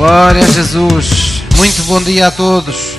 Glória a Jesus. Muito bom dia a todos.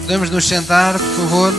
Podemos nos sentar, por favor?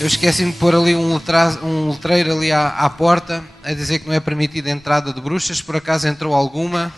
Eu esqueci-me de pôr ali um, letra, um letreiro ali à, à, porta a dizer que não é permitida a entrada de bruxas. Por acaso entrou alguma?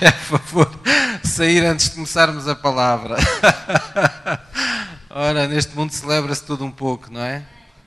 É, por favor, sair antes de começarmos a palavra. Ora, neste mundo celebra-se tudo um pouco, não é?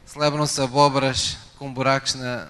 Celebram-se abóboras com buracos na.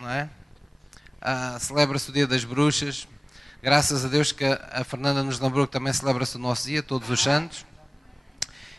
não é? Ah, celebra-se o dia das bruxas. Graças a Deus que a Fernanda nos lembrou que também celebra-se o nosso dia, todos os santos.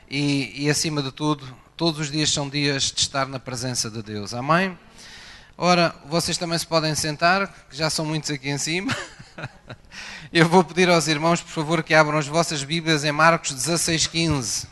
E, e, acima de tudo, todos os dias são dias de estar na presença de Deus. Amém? Ora, vocês também se podem sentar, que já são muitos aqui em cima. Eu vou pedir aos irmãos, por favor, que abram as vossas Bíblias em Marcos 16,15.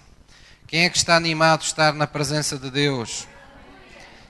Quem é que está animado a estar na presença de Deus?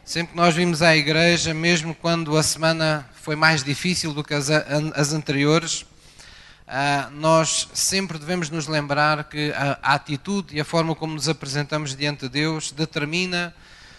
Sempre que nós vimos à igreja, mesmo quando a semana foi mais difícil do que as, as anteriores, uh, nós sempre devemos nos lembrar que a, atitude e a forma como nos apresentamos diante de Deus determina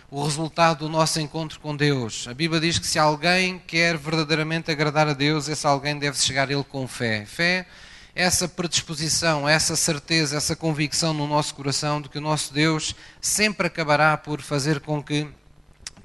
o resultado do nosso encontro com Deus. A Bíblia diz que se alguém quer verdadeiramente agradar a Deus, esse alguém deve chegar a Ele com fé. Fé essa predisposição, essa certeza, essa convicção no nosso coração de que o nosso Deus sempre acabará por fazer com que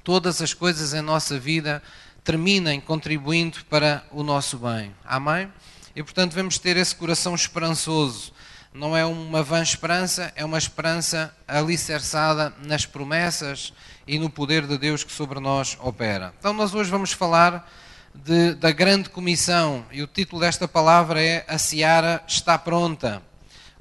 todas as coisas em nossa vida terminem contribuindo para o nosso bem. Amém? E portanto devemos ter esse coração esperançoso. Não é uma vã esperança, é uma esperança alicerçada nas promessas e no poder de Deus que sobre nós opera. Então nós hoje vamos falar de, da grande comissão e o título desta palavra é A Seara está pronta.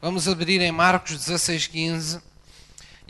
Vamos abrir em Marcos 16,15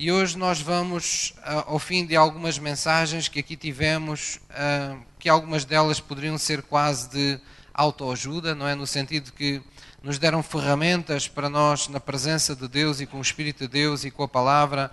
e hoje nós vamos, ah, ao fim de algumas mensagens que aqui tivemos, ah, que algumas delas poderiam ser quase de autoajuda, não é? No sentido que nos deram ferramentas para nós, na presença de Deus e com o Espírito de Deus e com a palavra,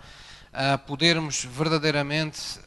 ah, podermos verdadeiramente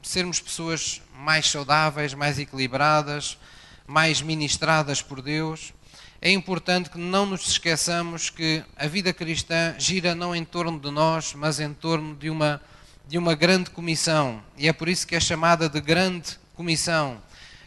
sermos pessoas mais saudáveis, mais equilibradas, mais ministradas por Deus é importante que não nos esqueçamos que a vida cristã gira não em torno de nós, mas em torno de uma, de uma grande comissão. E é por isso que é chamada de grande comissão.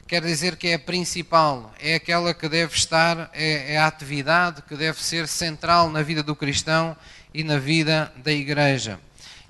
Quer dizer que é a principal, é aquela que deve estar, é, é a atividade que deve ser central na vida do cristão e na vida da igreja.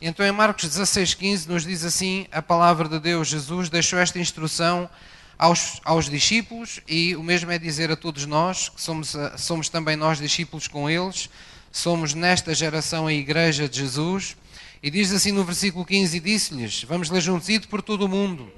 Então em Marcos 16,15 nos diz assim a palavra de Deus: Jesus deixou esta instrução aos, aos discípulos, e o mesmo é dizer a todos nós, que somos, eh, somos também nós discípulos com eles, somos nesta geração a Igreja de Jesus. E diz assim no versículo 15: e disse-lhes: Vamos ler juntos, ide por todo o mundo,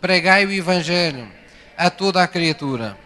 pregai o Evangelho a toda a criatura.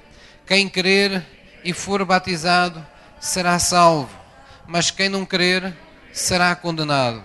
Quem crer e for batizado será salvo, mas quem não crer será condenado.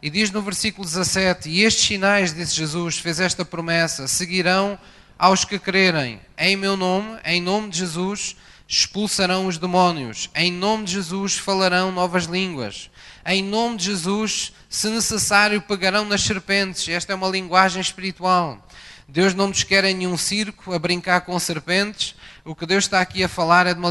E diz no versículo 17: E estes sinais, disse Jesus, fez esta promessa, seguirão aos que crerem. Em meu nome, em nome de Jesus, expulsarão os demónios. Em nome de Jesus, falarão novas línguas. Em nome de Jesus, se necessário, pegarão nas serpentes. Esta é uma linguagem espiritual. Deus não nos quer em nenhum circo a brincar com serpentes. O que Deus está aqui a falar é de uma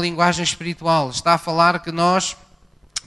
linguagem espiritual. Está a falar que nós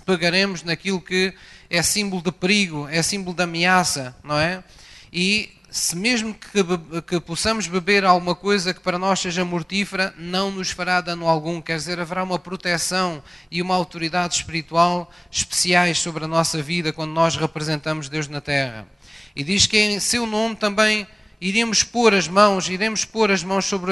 pegaremos naquilo que é símbolo de perigo, é símbolo de ameaça, não é? E se mesmo que, que, possamos beber alguma coisa que para nós seja mortífera, não nos fará dano algum. Quer dizer, haverá uma proteção e uma autoridade espiritual especiais sobre a nossa vida quando nós representamos Deus na terra. E diz que em seu nome também iremos pôr as mãos, iremos pôr as mãos sobre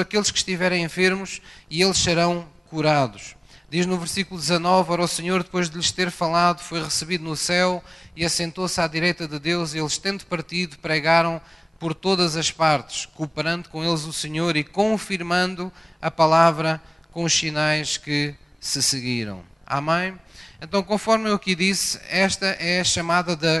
aqueles que estiverem enfermos e eles serão curados. Diz no versículo 19: Ora, o Senhor, depois de lhes ter falado, foi recebido no céu e assentou-se à direita de Deus. E eles, tendo partido, pregaram por todas as partes, cooperando com eles o Senhor e confirmando a palavra com os sinais que se seguiram. Amém? Então, conforme eu aqui disse, esta é a chamada da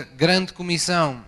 grande comissão.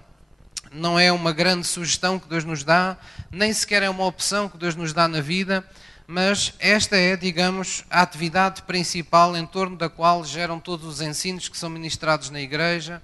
Não é uma grande sugestão que Deus nos dá, nem sequer é uma opção que Deus nos dá na vida, mas esta é, digamos, a atividade principal em torno da qual geram todos os ensinos que são ministrados na igreja,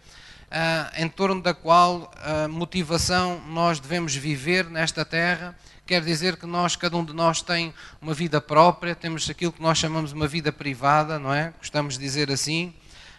uh, em torno da qual a motivação nós devemos viver nesta terra. Quer dizer que nós, cada um de nós tem uma vida própria, temos aquilo que nós chamamos uma vida privada, não é? Gostamos de dizer assim.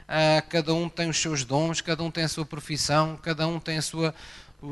Uh, cada um tem os seus dons, cada um tem a sua profissão, cada um tem a sua,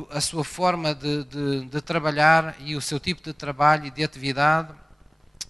a sua forma de, de, de trabalhar e o seu tipo de trabalho e de atividade.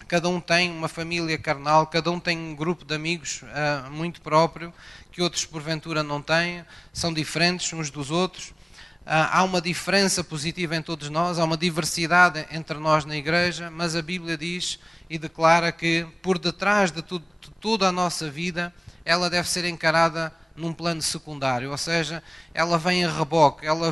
cada um tem uma família carnal, cada um tem um grupo de amigos uh, muito próprio, que outros porventura não têm, são diferentes uns dos outros. Uh, há uma diferença positiva em todos nós, há uma diversidade entre nós na igreja, mas a Bíblia diz e declara que por detrás de, tudo, de toda a nossa vida, ela deve ser encarada num plano secundário, ou seja, ela vem a reboque, ela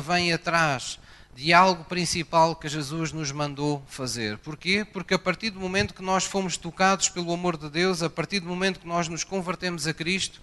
vem atrás de algo principal que Jesus nos mandou fazer. Porquê? Porque a partir do momento que nós fomos tocados pelo amor de Deus, a partir do momento que nós nos convertemos a Cristo,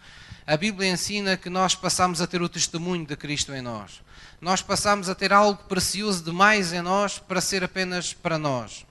a Bíblia ensina que nós passamos a ter o testemunho de Cristo em nós. Nós passamos a ter algo precioso demais em nós para ser apenas para nós.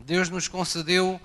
Deus nos concedeu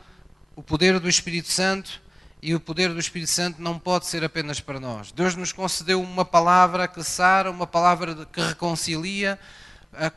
o poder do Espírito Santo e o poder do Espírito Santo não pode ser apenas para nós. Deus nos concedeu uma palavra que sara, uma palavra que reconcilia,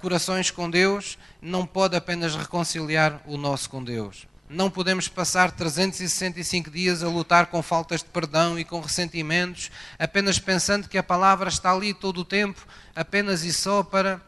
corações com Deus, não pode apenas reconciliar o nosso com Deus. Não podemos passar 365 dias a lutar com faltas de perdão e com ressentimentos, apenas pensando que a palavra está ali todo o tempo, apenas e só para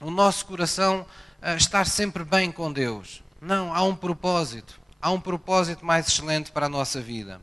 o nosso coração eh, estar sempre bem com Deus. Não, há um propósito. Há um propósito mais excelente para a nossa vida.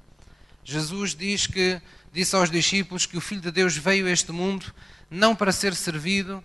Jesus diz que disse aos discípulos que o Filho de Deus veio a este mundo não para ser servido,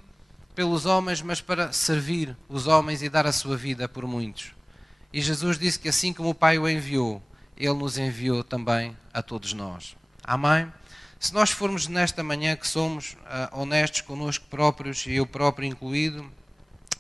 pelos homens, mas para servir os homens e dar a sua vida por muitos. E Jesus disse que assim como o Pai o enviou, Ele nos enviou também a todos nós. Amém? Se nós formos nesta manhã que somos uh, honestos connosco próprios, e eu próprio incluído,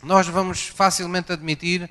nós vamos facilmente admitir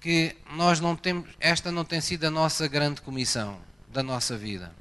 que nós não temos, esta não tem sido a nossa grande comissão da nossa vida.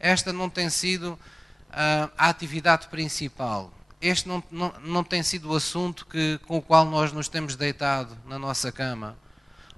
Esta não tem sido uh, a atividade principal este não, não, não tem sido o assunto que, com o qual nós nos temos deitado na nossa cama,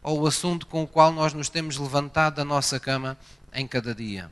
ou o assunto com o qual nós nos temos levantado da nossa cama em cada dia.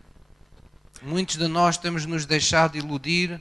Muitos de nós temos nos deixado iludir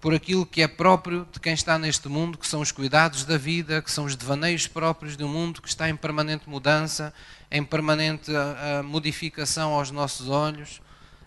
por aquilo que é próprio de quem está neste mundo, que são os cuidados da vida, que são os devaneios próprios do mundo que está em permanente mudança, em permanente uh, modificação aos nossos olhos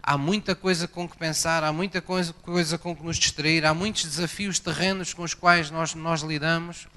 há muita coisa com que pensar, há muita coisa, coisa com que nos distrair, há muitos desafios terrenos com os quais nós, nós lidamos,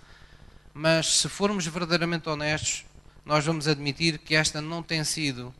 mas se formos verdadeiramente honestos, nós vamos admitir que esta não tem sido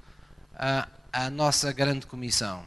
a, a nossa grande comissão.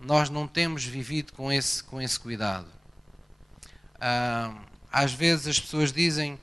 Nós não temos vivido com esse, com esse cuidado. Ah, às vezes as pessoas dizem,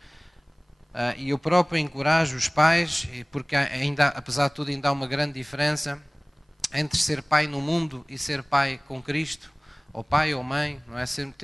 ah, e eu próprio encorajo os pais, porque ainda, apesar de tudo ainda há uma grande diferença, entre ser pai no mundo e ser pai com Cristo, ou pai ou mãe, não é? Sempre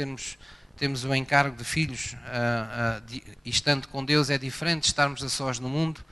temos, o encargo de filhos uh, de, estando com Deus é diferente de estarmos a sós no mundo,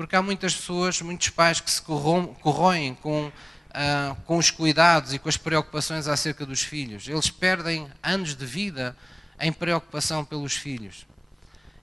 porque há muitas pessoas, muitos pais que se corroem com, uh, com os cuidados e com as preocupações acerca dos filhos. Eles perdem anos de vida em preocupação pelos filhos.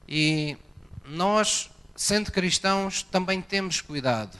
E nós, sendo cristãos, também temos cuidado,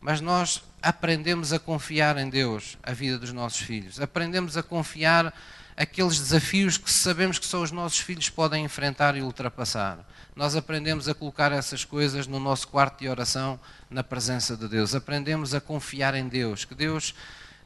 mas nós aprendemos a confiar em Deus, a vida dos nossos filhos. Aprendemos a confiar aqueles desafios que sabemos que só os nossos filhos podem enfrentar e ultrapassar. Nós aprendemos a colocar essas coisas no nosso quarto de oração, na presença de Deus. Aprendemos a confiar em Deus, que Deus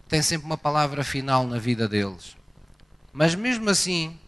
tem sempre uma palavra final na vida deles. Mas mesmo assim,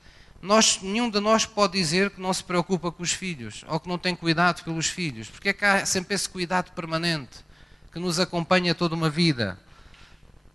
nós, nenhum de nós pode dizer que não se preocupa com os filhos ou que não tem cuidado pelos filhos, porque é que há sempre esse cuidado permanente que nos acompanha toda uma vida.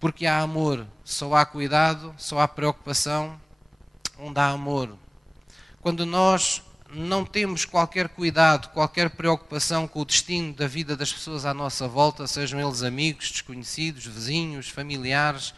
Porque há amor, só há cuidado, só há preocupação onde há amor. Quando nós não temos qualquer cuidado, qualquer preocupação com o destino da vida das pessoas à nossa volta, sejam eles amigos, desconhecidos, vizinhos, familiares,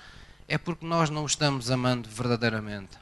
é porque nós não os estamos amando verdadeiramente.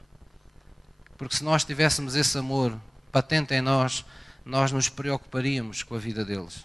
Porque se nós tivéssemos esse amor patente em nós, nós nos preocuparíamos com a vida deles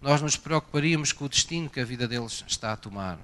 nós nos preocuparíamos com o destino que a vida deles está a tomar.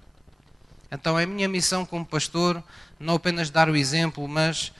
Então é a minha missão como pastor não apenas dar o exemplo, mas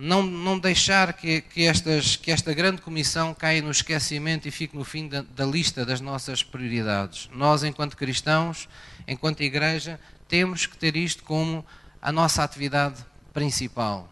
não, não deixar que, que, estas, que esta grande comissão caia no esquecimento e fique no fim da, da lista das nossas prioridades. Nós, enquanto cristãos, enquanto igreja, temos que ter isto como a nossa atividade principal.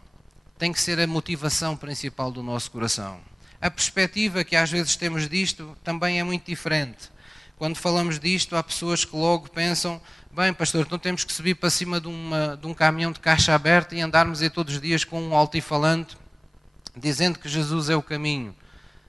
Tem que ser a motivação principal do nosso coração. A perspectiva que às vezes temos disto também é muito diferente. Quando falamos disto, há pessoas que logo pensam: bem, pastor, então temos que subir para cima de, uma, de um caminhão de caixa aberta e andarmos aí todos os dias com um altifalante dizendo que Jesus é o caminho.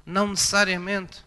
Não necessariamente.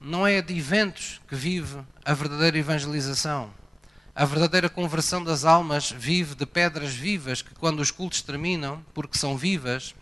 não é de eventos que vive a verdadeira evangelização. A verdadeira conversão das almas vive de pedras vivas que, quando os cultos terminam, porque são vivas,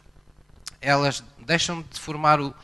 elas deixam de formar o,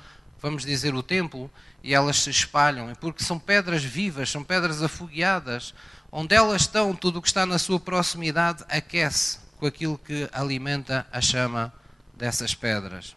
vamos dizer, o templo e elas se espalham. Porque são pedras vivas, são pedras afogueadas. Onde elas estão, tudo o que está na sua proximidade aquece com aquilo que alimenta a chama dessas pedras.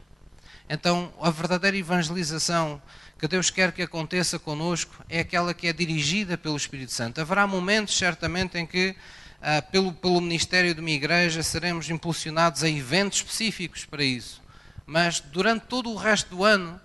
Então, a verdadeira evangelização que Deus quer que aconteça conosco é aquela que é dirigida pelo Espírito Santo. Haverá momentos, certamente, em que, ah, pelo, pelo ministério de uma igreja, seremos impulsionados a eventos específicos para isso. Mas, durante todo o resto do ano,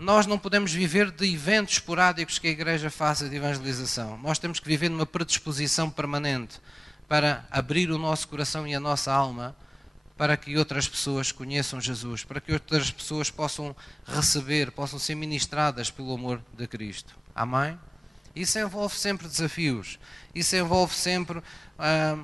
nós não podemos viver de eventos esporádicos que a igreja faça de evangelização. Nós temos que viver numa predisposição permanente para abrir o nosso coração e a nossa alma para que outras pessoas conheçam Jesus, para que outras pessoas possam receber, possam ser ministradas pelo amor de Cristo. Amém? Isso envolve sempre desafios. Isso envolve sempre ah,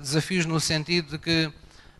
desafios no sentido de que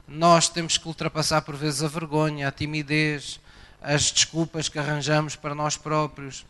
nós temos que ultrapassar por vezes a vergonha, a timidez, as desculpas que arranjamos para nós próprios.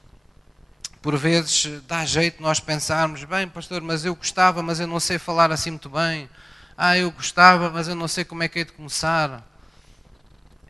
Por vezes dá jeito nós pensarmos, bem, pastor, mas eu gostava, mas eu não sei falar assim muito bem ah, eu gostava, mas eu não sei como é que é de começar.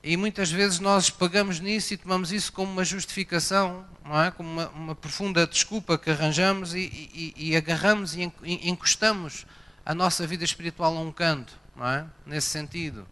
E muitas vezes nós pagamos nisso e tomamos isso como uma justificação, não é? como uma, uma profunda desculpa que arranjamos e, e, e agarramos e encostamos a nossa vida espiritual a um canto, não é? nesse sentido.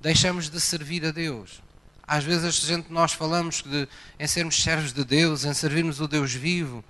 Deixamos de servir a Deus. Às vezes a gente, nós falamos de, em sermos servos de Deus, em servirmos o Deus vivo,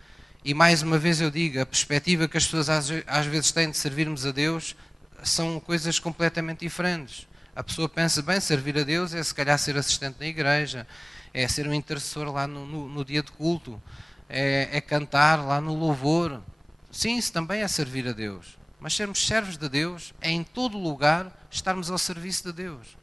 e mais uma vez eu digo, a perspectiva que as pessoas às, às vezes têm de servirmos a Deus são coisas completamente diferentes. A pessoa pensa, bem, servir a Deus é se calhar ser assistente na igreja, é ser um intercessor lá no, no, no dia de culto, é, é, cantar lá no louvor. Sim, isso também é servir a Deus. Mas sermos servos de Deus é em todo lugar estarmos ao serviço de Deus.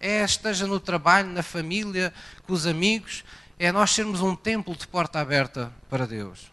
É esteja no trabalho, na família, com os amigos, é nós sermos um templo de porta aberta para Deus.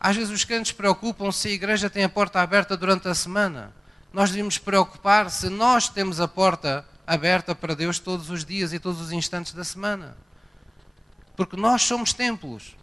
Às vezes os crentes preocupam se a igreja tem a porta aberta durante a semana nós devemos preocupar se nós temos a porta aberta para Deus todos os dias e todos os instantes da semana. Porque nós somos templos.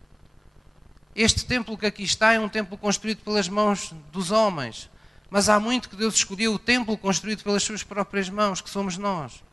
Este templo que aqui está é um templo construído pelas mãos dos homens. Mas há muito que Deus escolheu o templo construído pelas suas próprias mãos, que somos nós.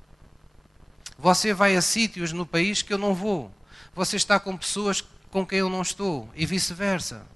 Você vai a sítios no país que eu não vou. Você está com pessoas com quem eu não estou. E vice-versa.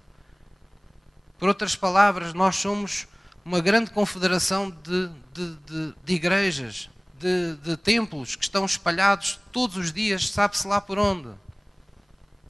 Por outras palavras, nós somos uma grande confederação de, de, de, de igrejas, de, de templos que estão espalhados todos os dias, sabe-se lá por onde.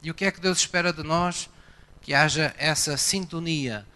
E o que é que Deus espera de nós? Que haja essa sintonia,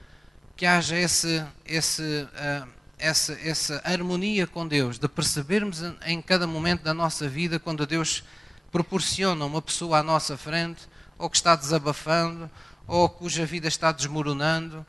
que haja esse, esse, uh, essa, essa harmonia com Deus, de percebermos em cada momento da nossa vida quando Deus proporciona uma pessoa à nossa frente, ou que está desabafando, ou cuja vida está desmoronando,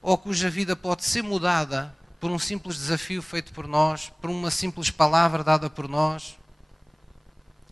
ou cuja vida pode ser mudada por um simples desafio feito por nós, por uma simples palavra dada por nós.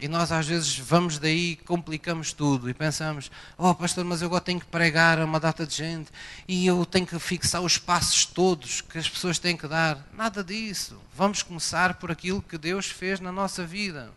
E nós às vezes vamos daí, complicamos tudo e pensamos: oh, pastor, mas eu agora tenho que pregar a uma data de gente e eu tenho que fixar os passos todos que as pessoas têm que dar. Nada disso. Vamos começar por aquilo que Deus fez na nossa vida.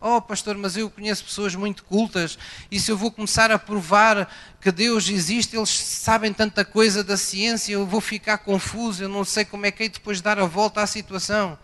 Oh, pastor, mas eu conheço pessoas muito cultas e se eu vou começar a provar que Deus existe, eles sabem tanta coisa da ciência, eu vou ficar confuso, eu não sei como é que é depois dar a volta à situação.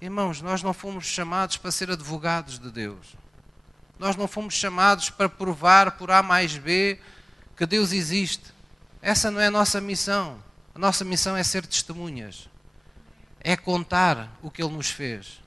Irmãos, nós não fomos chamados para ser advogados de Deus. Nós não fomos chamados para provar por A mais B que Deus existe. Essa não é a nossa missão. A nossa missão é ser testemunhas. É contar o que Ele nos fez.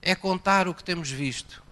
É contar o que temos visto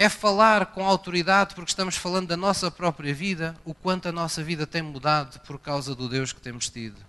é falar com autoridade, porque estamos falando da nossa própria vida, o quanto a nossa vida tem mudado por causa do Deus que temos tido.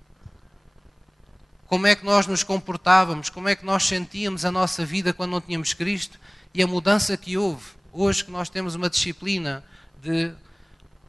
Como é que nós nos comportávamos, como é que nós sentíamos a nossa vida quando não tínhamos Cristo e a mudança que houve. Hoje que nós temos uma disciplina de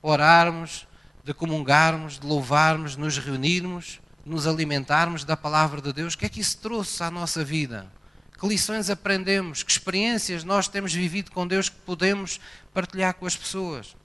orarmos, de comungarmos, de louvarmos, nos reunirmos, nos alimentarmos da palavra de Deus, o que é que isso trouxe à nossa vida? Que lições aprendemos? Que experiências nós temos vivido com Deus que podemos partilhar com as pessoas?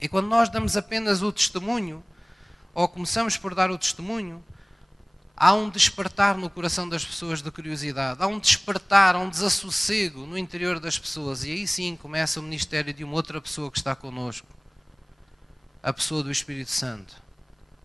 E quando nós damos apenas o testemunho, ou começamos por dar o testemunho, há um despertar no coração das pessoas de curiosidade, há um despertar, há um desassossego no interior das pessoas, e aí sim começa o ministério de uma outra pessoa que está connosco, a pessoa do Espírito Santo.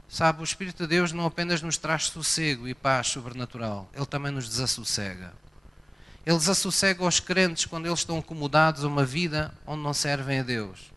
Sabe, o Espírito de Deus não apenas nos traz sossego e paz sobrenatural, ele também nos desassossega. Ele desassossega os crentes quando eles estão acomodados a uma vida onde não servem a Deus.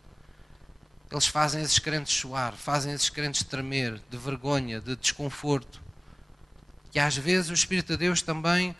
Eles fazem esses crentes suar, fazem esses crentes tremer de vergonha, de desconforto. E às vezes o Espírito de Deus também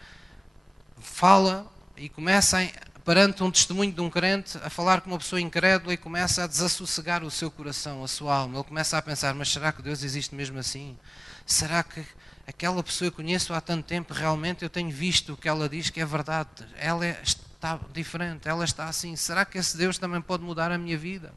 fala e começa, perante um testemunho de um crente, a falar com uma pessoa incrédula e começa a desassossegar o seu coração, a sua alma. Ele começa a pensar: mas será que Deus existe mesmo assim? Será que aquela pessoa que conheço há tanto tempo, realmente eu tenho visto o que ela diz que é verdade? Ela é, está diferente, ela está assim. Será que esse Deus também pode mudar a minha vida?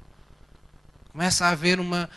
Começa a haver uma,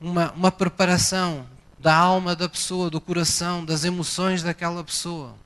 uma, uma preparação da alma da pessoa, do coração, das emoções daquela pessoa.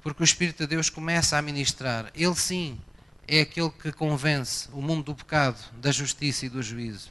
Porque o Espírito de Deus começa a ministrar. Ele sim é aquele que convence o mundo do pecado, da justiça e do juízo.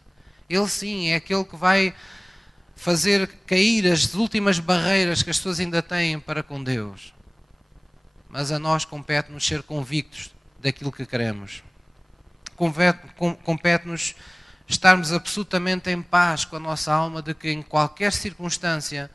Ele sim é aquele que vai fazer cair as últimas barreiras que as pessoas ainda têm para com Deus. Mas a nós compete-nos ser convictos daquilo que queremos. Compete-nos estarmos absolutamente em paz com a nossa alma de que em qualquer circunstância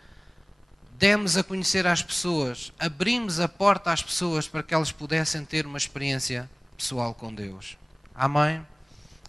demos a conhecer às pessoas, abrimos a porta às pessoas para que elas pudessem ter uma experiência pessoal com Deus. Amém?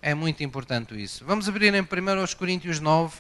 É muito importante isso. Vamos abrir em 1 Coríntios 9,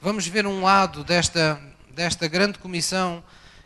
vamos ver um lado desta, desta grande comissão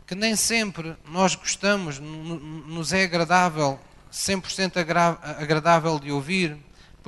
que nem sempre nós gostamos, nos é agradável, 100% agradável de ouvir,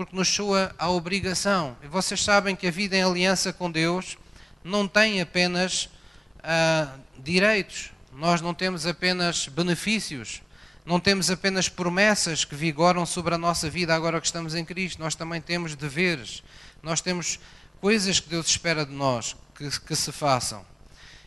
porque nos soa a obrigação. E vocês sabem que a vida em aliança com Deus não tem apenas uh, direitos, nós não temos apenas benefícios, não temos apenas promessas que vigoram sobre a nossa vida agora que estamos em Cristo, nós também temos deveres, nós temos coisas que Deus espera de nós que, que se façam.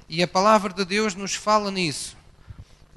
E a palavra de Deus nos fala nisso.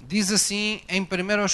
Diz assim em 1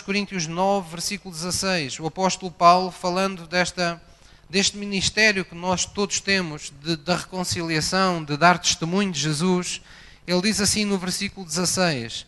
Coríntios 9, versículo 16, o apóstolo Paulo falando desta, deste ministério que nós todos temos, de, da reconciliação, de dar testemunho de Jesus, ele diz assim no versículo 16: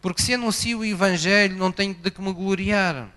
Porque se anuncio o Evangelho, não tenho de que me gloriar,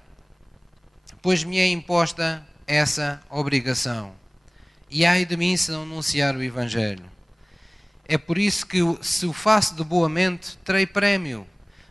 pois me é imposta essa obrigação. E ai de mim se não anunciar o Evangelho. É por isso que, se o faço de boa mente, terei prémio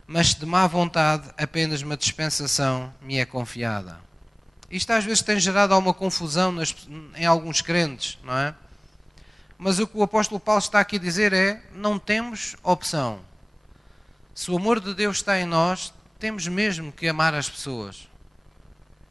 mas de má vontade apenas uma dispensação me é confiada. Isto às vezes tem gerado alguma confusão nas, em alguns crentes, não é? Mas o que o apóstolo Paulo está aqui a dizer é: não temos opção. Se o amor de Deus está em nós, temos mesmo que amar as pessoas.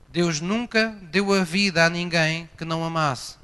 Deus nunca deu a vida a ninguém que não amasse.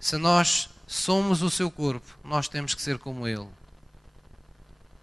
Se nós somos o seu corpo, nós temos que ser como Ele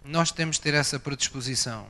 nós temos de ter essa predisposição.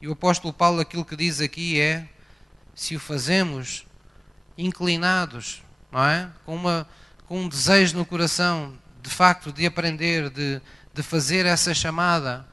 E o apóstolo Paulo, aquilo que diz aqui é: se o fazemos inclinados, não é? Com, uma, com um desejo no coração, de facto, de aprender, de, de fazer essa chamada,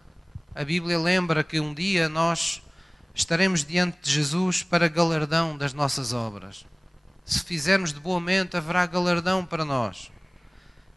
a Bíblia lembra que um dia nós estaremos diante de Jesus para galardão das nossas obras. Se fizermos de boa mente, haverá galardão para nós.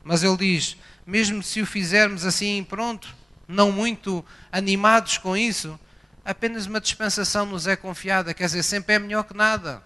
Mas ele diz: mesmo se o fizermos assim, pronto, não muito animados com isso, apenas uma dispensação nos é confiada, quer dizer, sempre é melhor que nada.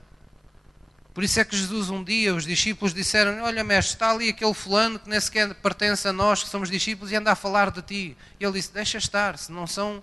Por isso é que Jesus um dia, os discípulos disseram, olha mestre, está ali aquele fulano que nem sequer pertence a nós, que somos discípulos, e anda a falar de ti. E ele disse, deixa estar, se não são,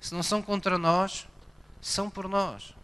se não são contra nós, são por nós.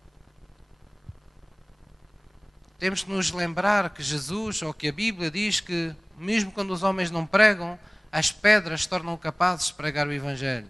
Temos que nos lembrar que Jesus, ou que a Bíblia diz que mesmo quando os homens não pregam, as pedras tornam capazes de pregar o Evangelho,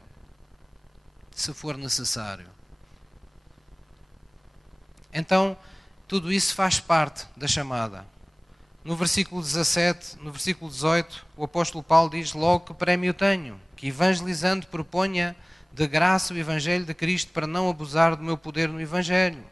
se for necessário. Então, tudo isso faz parte da chamada. No versículo 17, no versículo 18, o apóstolo Paulo diz: Logo que prémio tenho, que evangelizando proponha de graça o Evangelho de Cristo para não abusar do meu poder no Evangelho.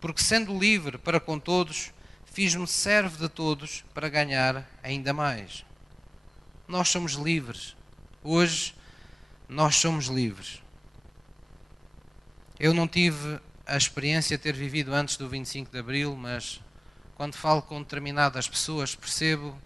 Porque sendo livre para com todos, fiz-me servo de todos para ganhar ainda mais. Nós somos livres. Hoje, nós somos livres. Eu não tive a experiência de ter vivido antes do 25 de Abril, mas quando falo com determinadas pessoas, percebo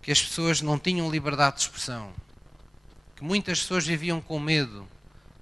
que as pessoas não tinham liberdade de expressão. que muitas pessoas viviam com medo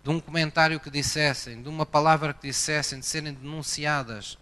de um comentário que dissessem, de uma palavra que dissessem, de serem denunciadas,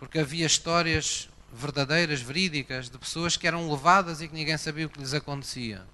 porque havia histórias verdadeiras, verídicas, de pessoas que eram levadas e que ninguém sabia o que lhes acontecia.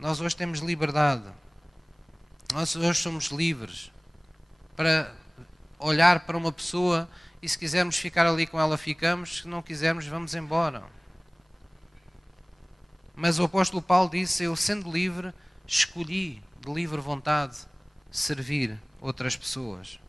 Nós hoje temos liberdade. Nós hoje somos livres para olhar para uma pessoa e se quisermos ficar ali com ela, ficamos, se não quisermos, vamos embora. Mas o apóstolo Paulo disse: Eu, sendo livre, escolhi de livre vontade servir outras pessoas.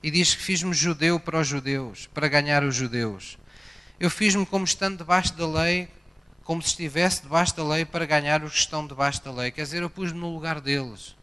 E diz que fiz-me judeu para os judeus, para ganhar os judeus. Eu fiz-me como estando debaixo da lei, como se estivesse debaixo da lei para ganhar os que estão debaixo da lei. Quer dizer, eu pus-me no lugar deles.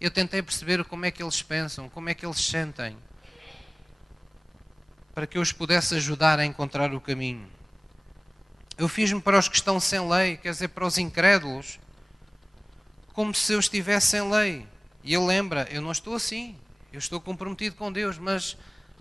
Eu tentei perceber como é que eles pensam, como é que eles sentem para que eu os pudesse ajudar a encontrar o caminho. Eu fiz-me para os que estão sem lei, quer dizer, para os incrédulos, como se eu estivesse sem lei. E ele lembra: eu não estou assim, eu estou comprometido com Deus, mas,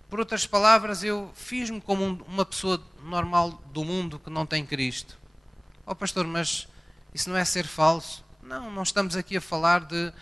por outras palavras, eu fiz-me como uma pessoa normal do mundo que não tem Cristo. Ó oh, pastor, mas isso não é ser falso? Não, não estamos aqui a falar de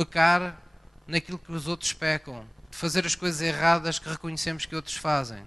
pecar naquilo que os outros pecam de fazer as coisas erradas que reconhecemos que outros fazem.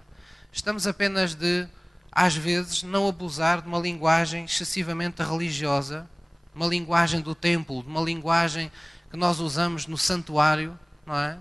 Estamos apenas de, às vezes, não abusar de uma linguagem excessivamente religiosa, uma linguagem do templo, de uma linguagem que nós usamos no santuário, não é?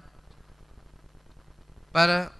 Para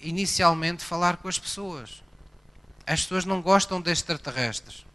inicialmente falar com as pessoas. As pessoas não gostam de extraterrestres.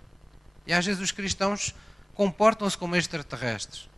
E às vezes os cristãos comportam-se como extraterrestres.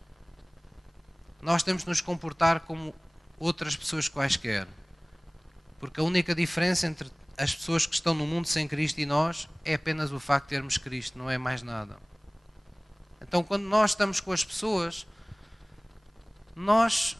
Nós temos de nos comportar como outras pessoas quaisquer. Porque a única diferença entre as pessoas que estão no mundo sem Cristo e nós é apenas o facto de termos Cristo, não é mais nada. Então, quando nós estamos com as pessoas, nós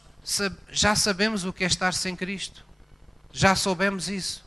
já sabemos o que é estar sem Cristo. Já soubemos isso.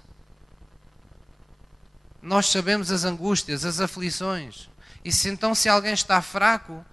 Nós sabemos as angústias, as aflições. E se então, se alguém está fraco,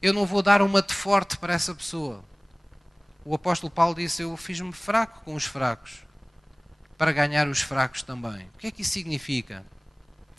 eu não vou dar uma de forte para essa pessoa o apóstolo Paulo disse: Eu fiz-me fraco com os fracos, para ganhar os fracos também. O que é que isso significa?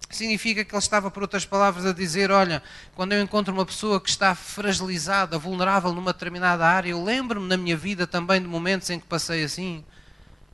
Significa que ele estava, por outras palavras, a dizer: Olha, quando eu encontro uma pessoa que está fragilizada, vulnerável numa determinada área, eu lembro-me na minha vida também de momentos em que passei assim,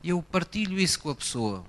e eu partilho isso com a pessoa.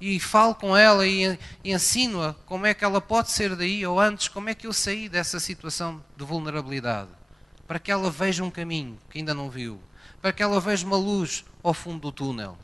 E falo com ela e, ensino-a como é que ela pode ser daí, ou antes, como é que eu saí dessa situação de vulnerabilidade, para que ela veja um caminho que ainda não viu para que ela veja uma luz ao fundo do túnel.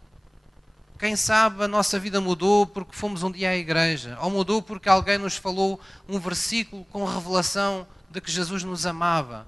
Quem sabe a nossa vida mudou porque fomos um dia à igreja, ou mudou porque alguém nos falou um versículo com revelação de que Jesus nos amava,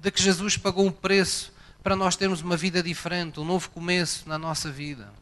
de que Jesus pagou um preço para nós termos uma vida diferente, um novo começo na nossa vida.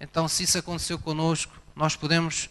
Então, se isso aconteceu conosco, nós podemos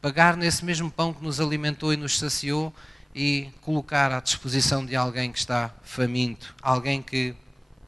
pagar nesse mesmo pão que nos alimentou e nos saciou e colocar à disposição de alguém que está faminto, alguém que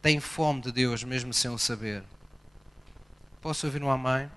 tem fome de Deus, mesmo sem o saber. Posso ouvir um amém?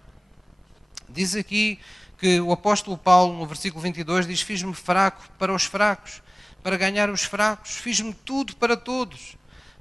Diz aqui que o apóstolo Paulo, no versículo 22, diz: Fiz-me fraco para os fracos, para ganhar os fracos, fiz-me tudo para todos,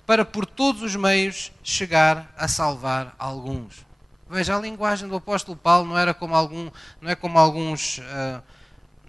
para por todos os meios chegar a salvar alguns. Veja, a linguagem do apóstolo Paulo não era como algum, não é como alguns, uh,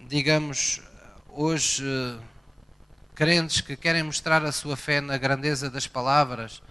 digamos, hoje. Uh, crentes que querem mostrar a sua fé na grandeza das palavras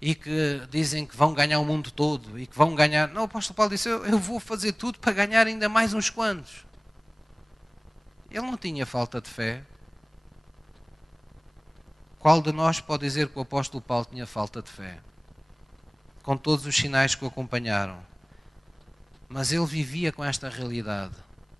e que dizem que vão ganhar o mundo todo e que vão ganhar. Não, o apóstolo Paulo disse: eu, vou fazer tudo para ganhar ainda mais uns quantos. Ele não tinha falta de fé. Qual de nós pode dizer que o apóstolo Paulo tinha falta de fé? Com todos os sinais que o acompanharam. Mas ele vivia com esta realidade.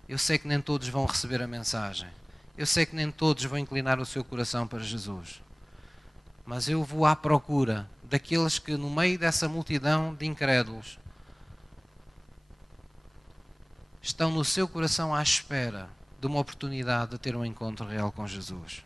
Eu sei que nem todos vão receber a mensagem. Eu sei que nem todos vão inclinar o seu coração para Jesus, mas eu vou à procura daqueles que, no meio dessa multidão de incrédulos, estão no seu coração à espera de uma oportunidade de ter um encontro real com Jesus.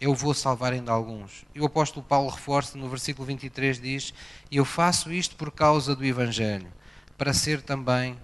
Eu vou salvar ainda alguns. E o apóstolo Paulo reforça no versículo 23 diz: "Eu faço isto por causa do evangelho, para ser também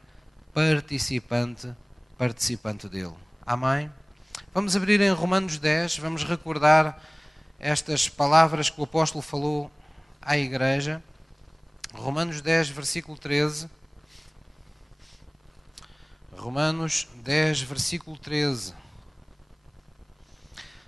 participante participante dele. Amém? Vamos abrir em Romanos 10, vamos recordar estas palavras que o apóstolo falou à igreja. Romanos 10, versículo 13. Romanos 10, versículo 13.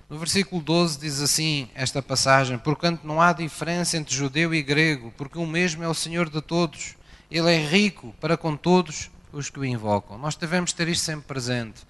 No versículo 12 diz assim esta passagem: Porquanto não há diferença entre judeu e grego, porque o mesmo é o Senhor de todos. Ele é rico para com todos os que o invocam. Nós devemos ter isto sempre presente.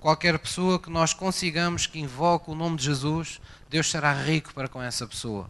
Qualquer pessoa que nós consigamos que invoque o nome de Jesus, Deus será rico para com essa pessoa.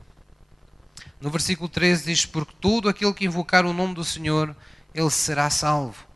No versículo 13 diz: Porque todo aquele que invocar o nome do Senhor, ele será salvo.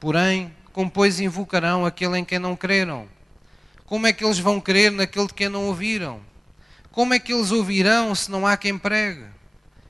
Porém, como pois invocarão aquele em quem não creram? Como é que eles vão crer naquele de quem não ouviram? Como é que eles ouvirão se não há quem pregue?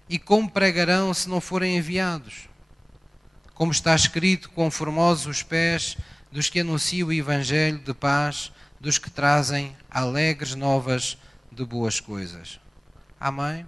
E como pregarão se não forem enviados? Como está escrito, com formosos os pés dos que anunciam o Evangelho de paz, dos que trazem alegres novas de boas coisas. Amém?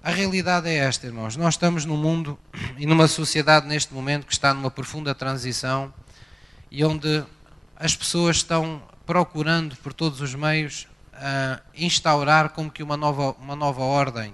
A realidade é esta, irmãos. Nós estamos num mundo e numa sociedade neste momento que está numa profunda transição e onde as pessoas estão procurando por todos os meios uh, instaurar como que uma nova, uma nova ordem,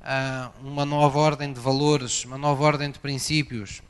uh, uma nova ordem de valores, uma nova ordem de princípios.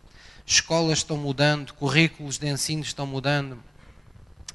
Escolas estão mudando, currículos de ensino estão mudando.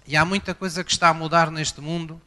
E há muita coisa que está a mudar neste mundo.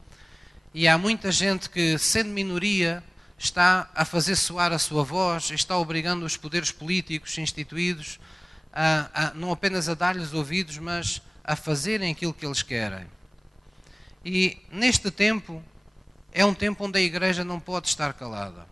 E há muita gente que, sendo minoria, está a fazer soar a sua voz, está obrigando os poderes políticos instituídos a, a, não apenas a dar-lhes ouvidos, mas a fazerem aquilo que eles querem. E neste tempo, é um tempo onde a igreja não pode estar calada.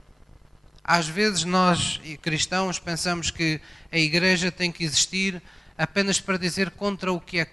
Às vezes nós, cristãos, pensamos que a igreja tem que existir apenas para dizer contra o que é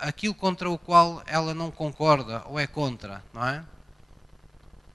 aquilo contra o qual ela não concorda ou é contra, não é?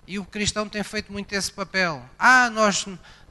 E o cristão tem feito muito esse papel. Ah, nós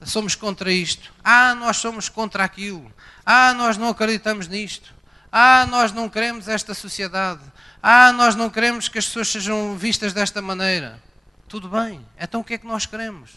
somos contra isto. Ah, nós somos contra aquilo. Ah, nós não acreditamos nisto. Ah, nós não queremos esta sociedade. Ah, nós não queremos que as pessoas sejam vistas desta maneira. Tudo bem. Então o que é que nós queremos?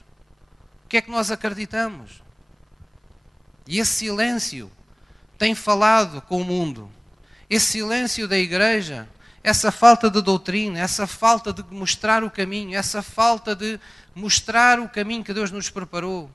O que é que nós acreditamos? E esse silêncio tem falado com o mundo. Esse silêncio da igreja, essa falta de doutrina, essa falta de mostrar o caminho, essa falta de mostrar o caminho que Deus nos preparou.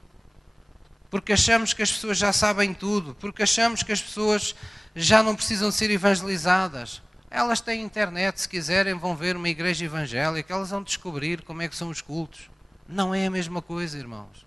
Porque achamos que as pessoas já sabem tudo, porque achamos que as pessoas já não precisam ser evangelizadas. Elas têm internet, se quiserem, vão ver uma igreja evangélica, elas vão descobrir como é que são os cultos. Não é a mesma coisa, irmãos.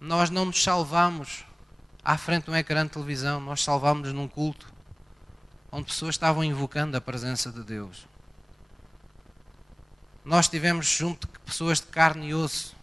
Nós não nos salvamos à frente de um ecrã de televisão, nós salvamos num culto onde pessoas estavam invocando a presença de Deus. Nós tivemos junto de pessoas de carne e osso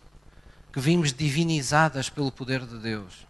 que vimos divinizadas pelo poder de Deus.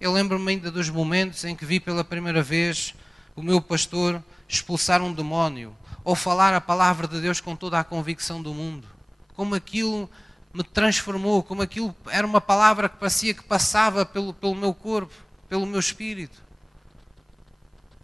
Eu lembro-me ainda dos momentos em que vi pela primeira vez o meu pastor expulsar um demónio ou falar a palavra de Deus com toda a convicção do mundo. Como aquilo me transformou, como aquilo era uma palavra que parecia que passava pelo, pelo meu corpo, pelo meu espírito.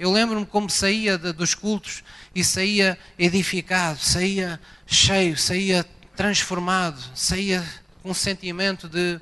Eu lembro-me como saía de, dos cultos e saía edificado, saía cheio, saía transformado, saía com um sentimento de,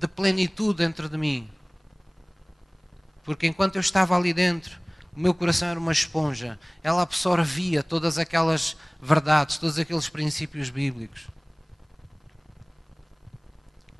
de plenitude dentro de mim. Porque enquanto eu estava ali dentro, o meu coração era uma esponja. Ela absorvia todas aquelas verdades, todos aqueles princípios bíblicos.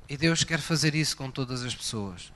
E Deus quer fazer isso com todas as pessoas.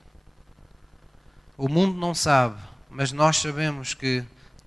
O mundo não sabe, mas nós sabemos que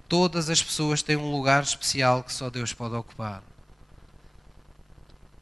todas as pessoas têm um lugar especial que só Deus pode ocupar.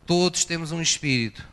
Todos temos um espírito.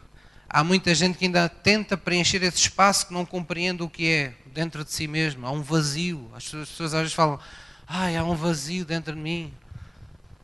Há muita gente que ainda tenta preencher esse espaço que não compreende o que é dentro de si mesmo, há um vazio. As pessoas às vezes falam, ai, há um vazio dentro de mim.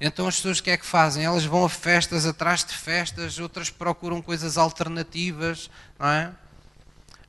Então as pessoas o que é que fazem? Elas vão a festas atrás de festas, outras procuram coisas alternativas, não é?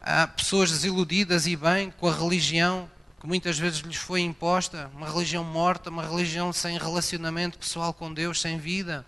Há pessoas desiludidas e bem com a religião que muitas vezes lhes foi imposta, uma religião morta, uma religião sem relacionamento pessoal com Deus, sem vida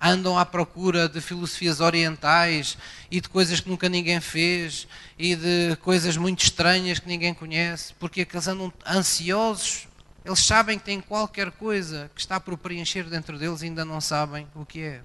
andam à procura de filosofias orientais e de coisas que nunca ninguém fez e de coisas muito estranhas que ninguém conhece, porque é eles andam ansiosos. Eles sabem que têm qualquer coisa que está por preencher dentro deles e ainda não sabem o que é.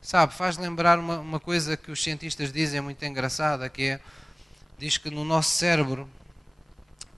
Sabe, faz lembrar uma, uma coisa que os cientistas dizem muito engraçada, que é, diz que no nosso cérebro,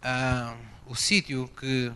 ah, o sítio que,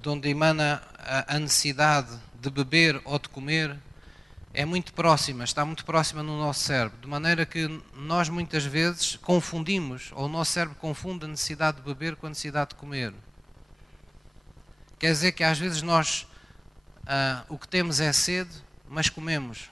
de onde emana a, necessidade de beber ou de comer é muito próxima, está muito próxima no nosso cérebro, de maneira que nós muitas vezes confundimos, ou o nosso cérebro confunde a necessidade de beber com a necessidade de comer. Quer dizer que às vezes nós uh, o que temos é sede, mas comemos.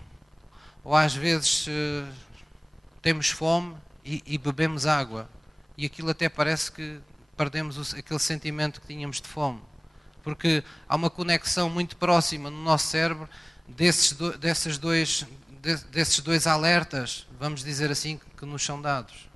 Ou às vezes uh, temos fome e, e, bebemos água. E aquilo até parece que perdemos aquele sentimento que tínhamos de fome. Porque há uma conexão muito próxima no nosso cérebro desses, do, desses, dois, de, desses dois alertas, vamos dizer assim, que nos são dados.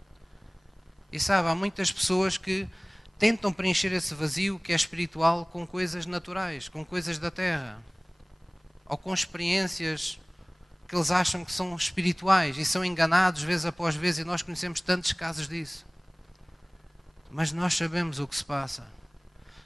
E sabe, há muitas pessoas que tentam preencher esse vazio que é espiritual com coisas naturais, com coisas da terra, ou com experiências que eles acham que são espirituais e são enganados vez após vez, e nós conhecemos tantos casos disso. Mas nós sabemos o que se passa.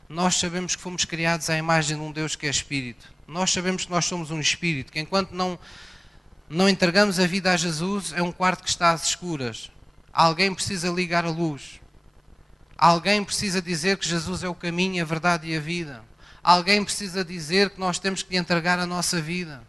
Nós sabemos que fomos criados à imagem de um Deus que é espírito. Nós sabemos que nós somos um espírito, que enquanto não, não entregamos a vida a Jesus, é um quarto que está às escuras. Alguém precisa ligar a luz. Alguém precisa dizer que Jesus é o caminho, a verdade e a vida. Alguém precisa dizer que nós temos que entregar a nossa vida.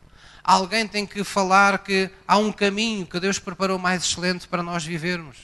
Alguém tem que falar que há um caminho que Deus preparou mais excelente para nós vivermos.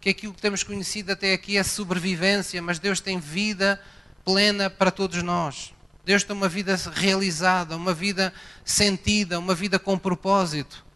Que aquilo que temos conhecido até aqui é sobrevivência, mas Deus tem vida plena para todos nós. Deus tem uma vida realizada, uma vida sentida, uma vida com propósito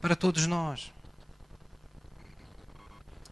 para todos nós.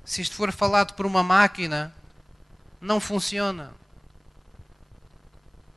Se isto for falado por uma máquina, não funciona.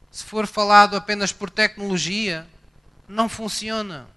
Se for falado apenas por tecnologia, não funciona.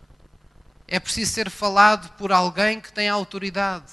É preciso ser falado por alguém que tem autoridade,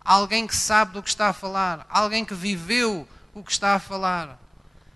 alguém que sabe do que está a falar, alguém que viveu o que está a falar.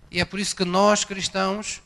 E é por isso que nós, cristãos,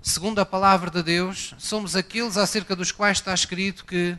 segundo a palavra de Deus, somos aqueles acerca dos quais está escrito que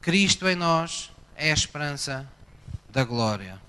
Cristo em nós é a esperança da glória.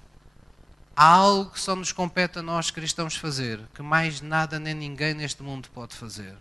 Há algo que só nos compete a nós cristãos fazer, que mais nada nem ninguém neste mundo pode fazer.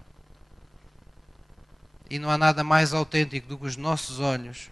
E não há nada mais autêntico do que os nossos olhos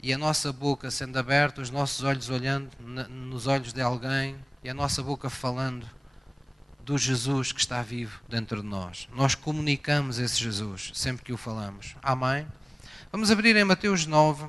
e a nossa boca sendo aberta, os nossos olhos olhando nos olhos de alguém e a nossa boca falando do Jesus que está vivo dentro de nós. Nós comunicamos esse Jesus sempre que o falamos. Amém? Vamos abrir em Mateus 9,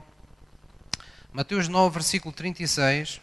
Mateus 9, versículo 36.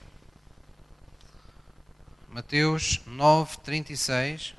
Mateus 9, 36.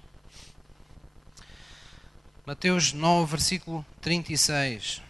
Mateus 9, versículo 36.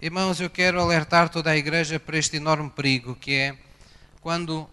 Irmãos, eu quero alertar toda a igreja para este enorme perigo que é quando,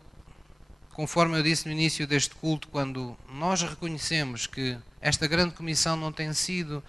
conforme eu disse no início deste culto, quando nós reconhecemos que esta grande comissão não tem sido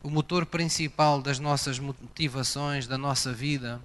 o motor principal das nossas motivações, da nossa vida,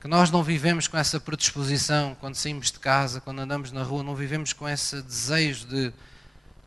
que nós não vivemos com essa predisposição quando saímos de casa, quando andamos na rua, não vivemos com esse desejo de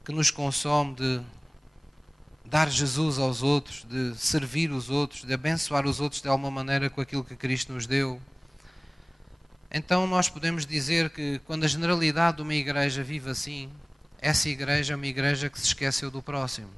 que nos consome de dar Jesus aos outros, de servir os outros, de abençoar os outros de alguma maneira com aquilo que Cristo nos deu. Então nós podemos dizer que quando a generalidade de uma igreja vive assim, essa igreja é uma igreja que se esqueceu do próximo.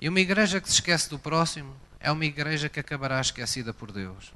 E uma igreja que se esquece do próximo é uma igreja que acabará esquecida por Deus.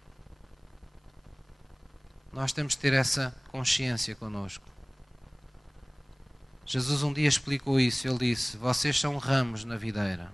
Nós temos de ter essa consciência conosco. Jesus um dia explicou isso. Ele disse: Vocês são ramos na videira.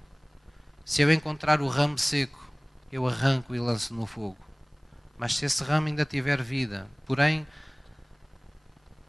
Se eu encontrar o ramo seco, eu arranco e lanço no fogo. Mas se esse ramo ainda tiver vida, porém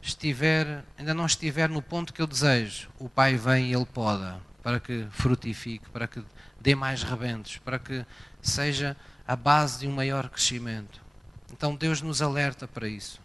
estiver, ainda não estiver no ponto que eu desejo, o Pai vem e ele poda para que frutifique, para que dê mais rebentos, para que seja a base de um maior crescimento. Então Deus nos alerta para isso.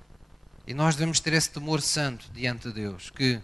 E nós devemos ter esse temor santo diante de Deus, que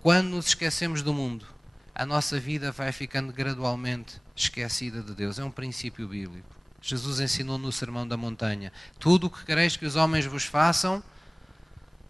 quando nos esquecemos do mundo, a nossa vida vai ficando gradualmente esquecida de Deus. É um princípio bíblico. Jesus ensinou no Sermão da Montanha: Tudo o que quereis que os homens vos façam,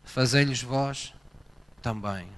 fazei-lhes vós também.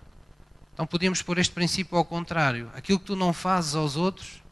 Então podíamos pôr este princípio ao contrário. Aquilo que tu não fazes aos outros,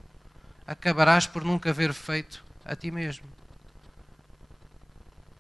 acabarás por nunca haver feito a ti mesmo.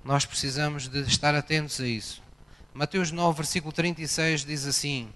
Nós precisamos de estar atentos a isso. Mateus 9, versículo 36 diz assim: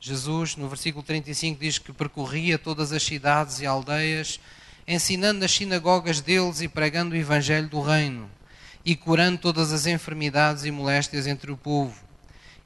Jesus, no versículo 35, diz que percorria todas as cidades e aldeias, ensinando nas sinagogas deles e pregando o evangelho do reino, e curando todas as enfermidades e moléstias entre o povo.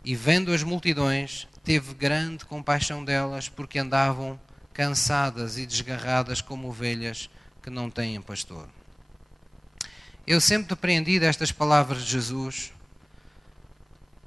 E vendo as multidões, teve grande compaixão delas, porque andavam cansadas e desgarradas como ovelhas que não têm pastor. Eu sempre aprendi destas palavras de Jesus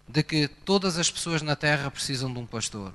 de que todas as pessoas na terra precisam de um pastor.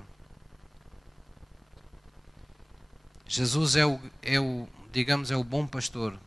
Jesus é o, é o, digamos, é o bom pastor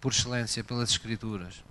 por excelência pelas Escrituras.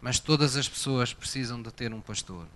Mas todas as pessoas precisam de ter um pastor.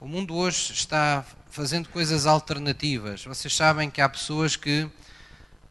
O mundo hoje está fazendo coisas alternativas. Vocês sabem que há pessoas que,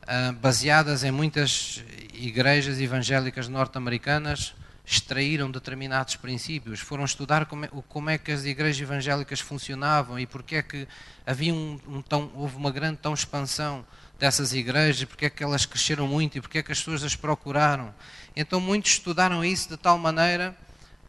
ah, baseadas em muitas igrejas evangélicas norte-americanas, extraíram determinados princípios, foram estudar como é, como é, que as igrejas evangélicas funcionavam e porque é que havia um, um tão, houve uma grande tão expansão dessas igrejas, porque é que elas cresceram muito e porque é que as pessoas as procuraram. Então muitos estudaram isso de tal maneira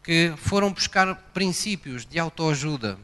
que foram buscar princípios de autoajuda,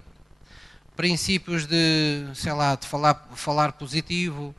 princípios de, sei lá, de falar, falar positivo,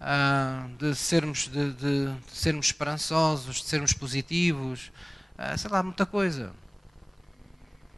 ah, de sermos, de, de sermos esperançosos, de sermos positivos, ah, sei lá, muita coisa.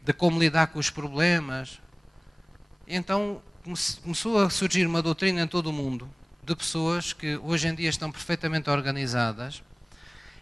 De como lidar com os problemas. Então começou a surgir uma doutrina em todo o mundo de pessoas que hoje em dia estão perfeitamente organizadas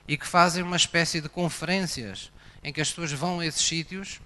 e que fazem uma espécie de conferências em que as pessoas vão a esses sítios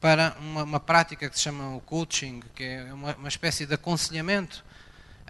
para uma, uma prática que se chama o coaching, que é uma, uma espécie de aconselhamento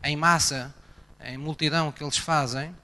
em massa, em multidão que eles fazem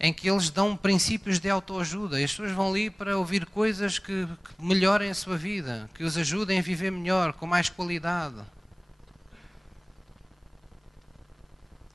em que eles dão princípios de autoajuda. As pessoas vão ali para ouvir coisas que, que melhorem a sua vida, que os ajudem a viver melhor, com mais qualidade.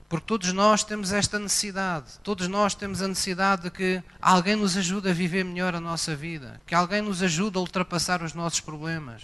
Porque todos nós temos esta necessidade. Todos nós temos a necessidade de que alguém nos ajude a viver melhor a nossa vida. Que alguém nos ajude a ultrapassar os nossos problemas.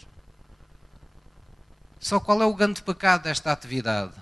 Só qual é o grande pecado desta atividade?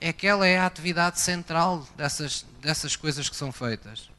É que ela é a atividade central dessas, dessas coisas que são feitas.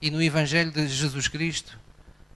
E no Evangelho de Jesus Cristo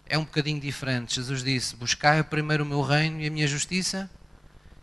é um bocadinho diferente. Jesus disse: Buscai primeiro o meu reino e a minha justiça,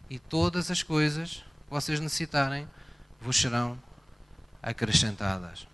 e todas as coisas que vocês necessitarem vos serão acrescentadas.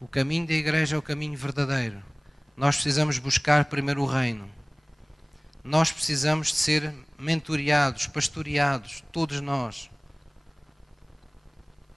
O caminho da igreja é o caminho verdadeiro. Nós precisamos buscar primeiro o reino. Nós precisamos de ser mentoreados, pastoreados, todos nós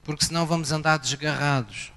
porque senão vamos andar desgarrados.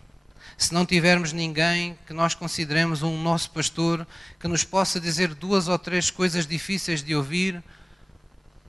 Se não tivermos ninguém que nós consideremos um nosso pastor que nos possa dizer duas ou três coisas difíceis de ouvir,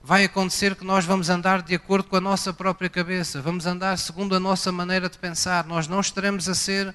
vai acontecer que nós vamos andar de acordo com a nossa própria cabeça, vamos andar segundo a nossa maneira de pensar, nós não estaremos a ser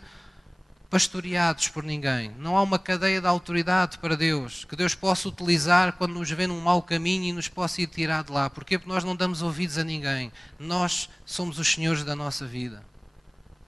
pastoreados por ninguém. Não há uma cadeia de autoridade para Deus que Deus possa utilizar quando nos vê num mau caminho e nos possa ir tirar de lá. Porquê? Porque nós não damos ouvidos a ninguém. Nós somos os senhores da nossa vida.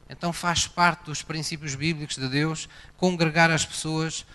Então faz parte dos princípios bíblicos de Deus congregar as pessoas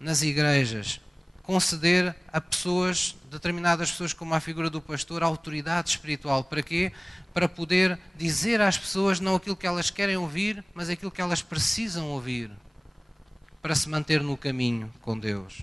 nas igrejas, conceder a pessoas, determinadas pessoas como a figura do pastor, autoridade espiritual. Para quê? para poder dizer às pessoas não aquilo que elas querem ouvir, mas aquilo que elas precisam ouvir para se manter no caminho com Deus.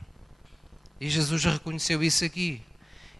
E Jesus reconheceu isso aqui.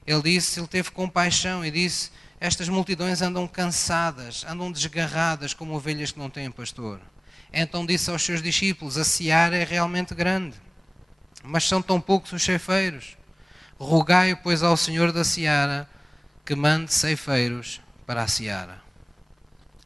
Ele disse, ele teve compaixão e disse: Estas multidões andam cansadas, andam desgarradas como ovelhas que não têm pastor. Então disse aos seus discípulos: A seara é realmente grande, mas são tão poucos os ceifeiros. Rogai, pois, ao Senhor da seara que mande ceifeiros para a seara.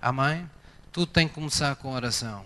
Amém? Tudo tem que começar com oração.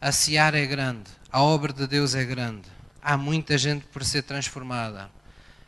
A seara é grande, a obra de Deus é grande. Há muita gente por ser transformada.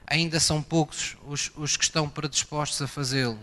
Ainda são poucos os, os que estão predispostos a fazê-lo,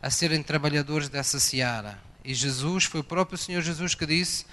a serem trabalhadores dessa seara. E Jesus, foi o próprio Senhor Jesus que disse: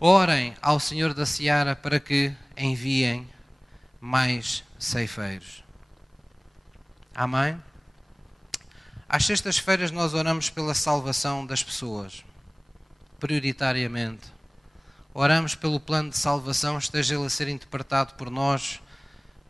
Orem ao Senhor da seara para que enviem mais ceifeiros. Amém? Às sextas-feiras nós oramos pela salvação das pessoas, prioritariamente. Oramos pelo plano de salvação, esteja ele a ser interpretado por nós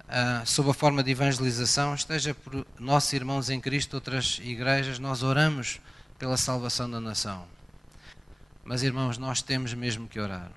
uh, sob a forma de evangelização, esteja por nossos irmãos em Cristo, outras igrejas, nós oramos pela salvação da nação. Mas irmãos, nós temos mesmo que orar.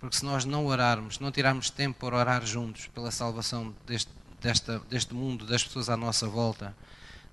Porque se nós não orarmos, não tirarmos tempo para orar juntos pela salvação deste, desta, deste mundo, das pessoas à nossa volta,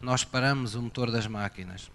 nós paramos o motor das máquinas.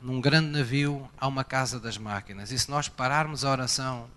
Num grande navio há uma casa das máquinas. E se nós pararmos a oração,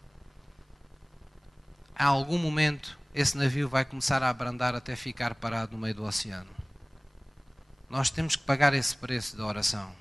a algum momento esse navio vai começar a abrandar até ficar parado no meio do oceano. nós temos que pagar esse preço da oração.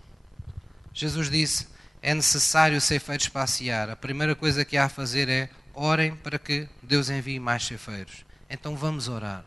Jesus disse: é necessário ceifeiros para sear. A primeira coisa que há a fazer é orem para que Deus envie mais ceifeiros. Então vamos orar.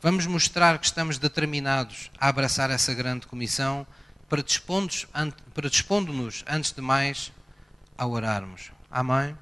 Vamos mostrar que estamos determinados a abraçar essa grande comissão, predispondo-nos, antes de mais, a orarmos. Amém?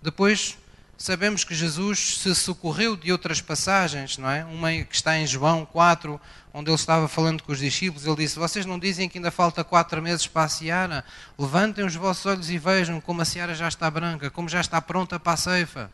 Depois, sabemos que Jesus se socorreu de outras passagens, não é? Uma que está em João 4, onde ele estava falando com os discípulos, ele disse: Vocês não dizem que ainda falta quatro meses para a seara? Levantem os vossos olhos e vejam como a seara já está branca, como já está pronta para a ceifa.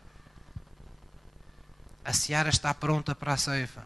A seara está pronta para a ceifa.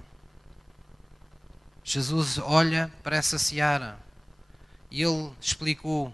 Jesus olha para essa seara e ele explicou: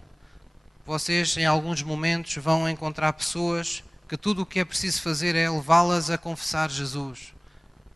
Vocês, em alguns momentos, vão encontrar pessoas que tudo o que é preciso fazer é levá-las a confessar Jesus,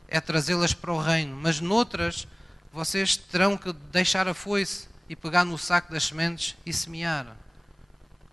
é trazê-las para o reino, mas noutras vocês terão que deixar a foice e pegar no saco das sementes e semear.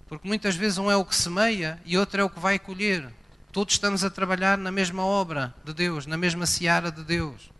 Porque muitas vezes um é o que semeia e outro é o que vai colher. Todos estamos a trabalhar na mesma obra de Deus, na mesma seara de Deus.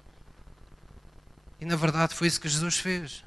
E na verdade foi isso que Jesus fez.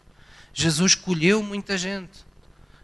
Jesus colheu muita gente.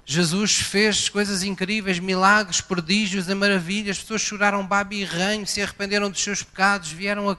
Jesus fez coisas incríveis, milagres, prodígios e maravilhas. As pessoas choraram babi e ranho, se arrependeram dos seus pecados, vieram a,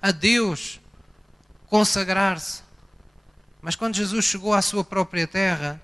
a Deus consagrar-se. Mas quando Jesus chegou à sua própria terra,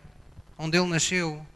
onde ele nasceu,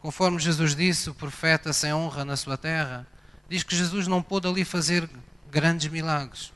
conforme Jesus disse, o profeta sem honra na sua terra, diz que Jesus não pôde ali fazer grandes milagres.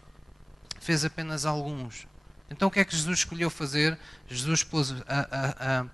Fez apenas alguns. Então o que é que Jesus escolheu fazer? Jesus pôs a, a, a,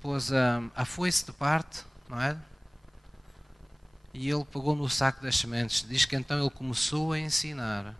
pôs a, a foice de parte, não é? E ele pegou no saco das sementes. Diz que então ele começou a ensinar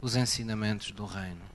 os ensinamentos do reino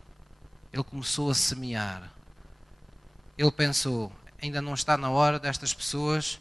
ele começou a semear. Ele pensou: ainda não está na hora destas pessoas,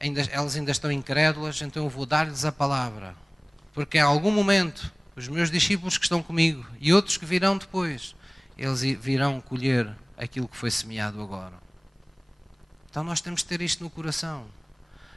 ainda, elas ainda estão incrédulas, então eu vou dar-lhes a palavra. Porque em algum momento, os meus discípulos que estão comigo e outros que virão depois, eles virão colher aquilo que foi semeado agora. Então nós temos que ter isto no coração.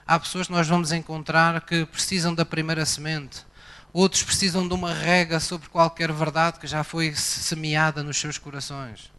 Há pessoas que nós vamos encontrar que precisam da primeira semente Outros precisam de uma rega sobre qualquer verdade que já foi semeada nos seus corações.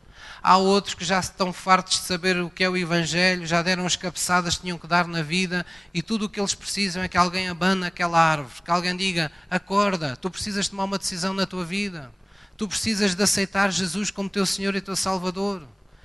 Há outros que já estão fartos de saber o que é o Evangelho, já deram as cabeçadas que tinham que dar na vida e tudo o que eles precisam é que alguém abane aquela árvore, que alguém diga: Acorda, tu precisas tomar uma decisão na tua vida, tu precisas de aceitar Jesus como teu Senhor e teu Salvador.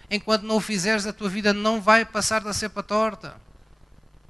Enquanto não o fizeres, a tua vida não vai passar da cepa torta.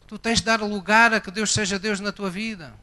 Tu tens de dar lugar a que Deus seja Deus na tua vida.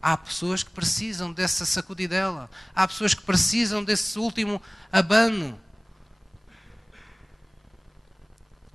Há pessoas que precisam dessa sacudidela. Há pessoas que precisam desse último abano.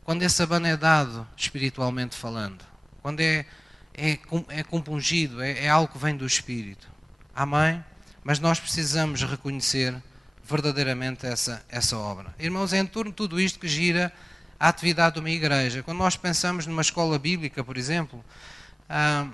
Quando esse abano é dado, espiritualmente falando, quando é, é, é compungido, é, é algo que vem do Espírito. Amém? Mas nós precisamos reconhecer verdadeiramente essa, essa obra. Irmãos, é em torno de tudo isto que gira a atividade de uma igreja. Quando nós pensamos numa escola bíblica, por exemplo,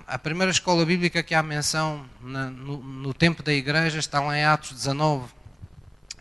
a primeira escola bíblica que há menção no, no, tempo da igreja está lá em Atos 19.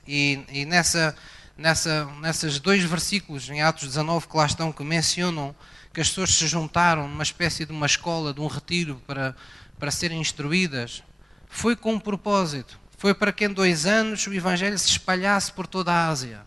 E, e nessa, nessa, nesses dois versículos em Atos 19 que lá estão, que mencionam que as pessoas se juntaram numa espécie de uma escola, de um retiro para, para serem instruídas, foi com um propósito. Foi para que em dois anos o Evangelho se espalhasse por toda a Ásia.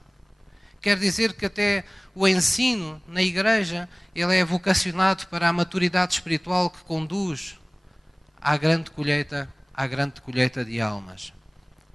Quer dizer que até o ensino na igreja ele é vocacionado para a maturidade espiritual que conduz à grande colheita, à grande colheita de almas.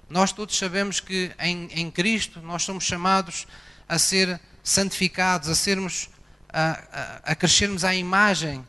Nós todos sabemos que em, em Cristo nós somos chamados a ser santificados, a sermos a, a, a crescermos à imagem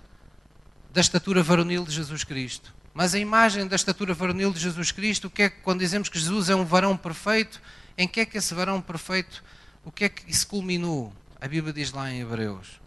da estatura varonil de Jesus Cristo. Mas a imagem da estatura varonil de Jesus Cristo, o que é que quando dizemos que Jesus é um varão perfeito, em que é que esse varão perfeito o que é que isso culminou? A Bíblia diz lá em Hebreus: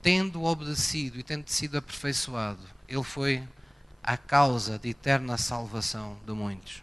tendo obedecido e tendo sido aperfeiçoado, ele foi a causa de eterna salvação de muitos.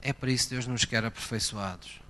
É para isso que Deus nos quer aperfeiçoados.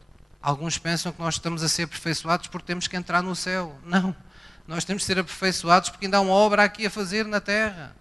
Alguns pensam que nós estamos a ser aperfeiçoados porque temos que entrar no céu. Não. Nós temos que ser aperfeiçoados porque ainda há uma obra aqui a fazer na terra.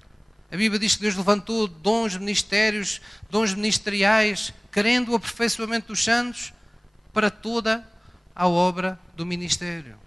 A Bíblia diz que Deus levantou dons ministérios, dons ministeriais, querendo o aperfeiçoamento dos santos para toda a obra do ministério.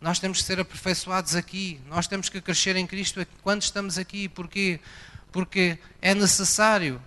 Nós temos que ser aperfeiçoados aqui, nós temos que crescer em Cristo quando estamos aqui. Porquê? Porque é necessário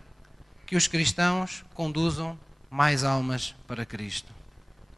que os cristãos conduzam mais almas para Cristo.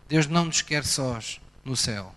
Deus não nos quer sós no céu.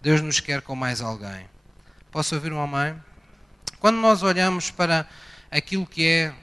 Deus nos quer com mais alguém. Posso ouvir uma mãe? Quando nós olhamos para aquilo que é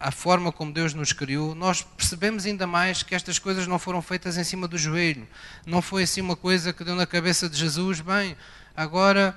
a, forma como Deus nos criou, nós percebemos ainda mais que estas coisas não foram feitas em cima do joelho. Não foi assim uma coisa que deu na cabeça de Jesus, bem, agora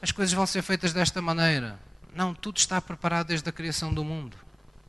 as coisas vão ser feitas desta maneira. Não, tudo está preparado desde a criação do mundo.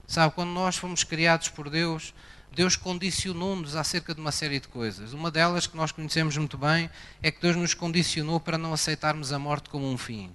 Sabe, quando nós fomos criados por Deus, Deus condicionou-nos acerca de uma série de coisas. Uma delas, que nós conhecemos muito bem, é que Deus nos condicionou para não aceitarmos a morte como um fim.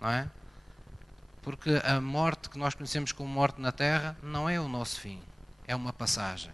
Não é? Porque a morte que nós conhecemos como morte na terra não é o nosso fim, é uma passagem.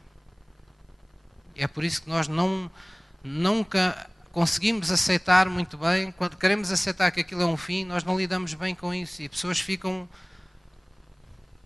É por isso que nós não, nunca conseguimos aceitar muito bem, quando queremos aceitar que aquilo é um fim, nós não lidamos bem com isso e pessoas ficam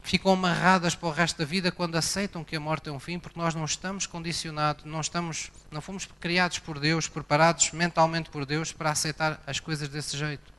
ficam amarradas para o resto da vida quando aceitam que a morte é um fim, porque nós não estamos condicionados, não estamos, não fomos criados por Deus, preparados mentalmente por Deus para aceitar as coisas desse jeito.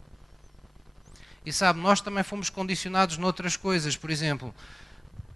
E sabe, nós também fomos condicionados noutras coisas. Por exemplo,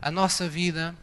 a nossa vida,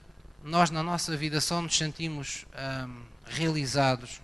nós na nossa vida só nos sentimos hum, realizados,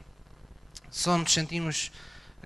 só nos sentimos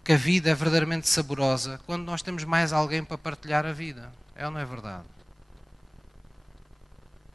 que a vida é verdadeiramente saborosa quando nós temos mais alguém para partilhar a vida. É ou não é verdade?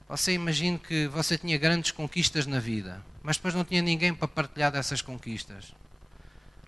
Você imagina que você tinha grandes conquistas na vida, mas depois não tinha ninguém para partilhar dessas conquistas.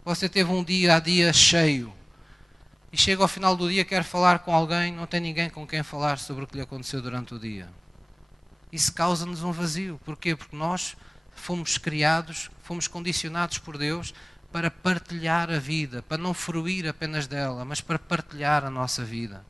Você teve um dia a dia cheio, e chega ao final do dia, quer falar com alguém, não tem ninguém com quem falar sobre o que lhe aconteceu durante o dia. Isso causa-nos um vazio. Porquê? Porque nós fomos criados, fomos condicionados por Deus para partilhar a vida, para não fruir apenas dela, mas para partilhar a nossa vida.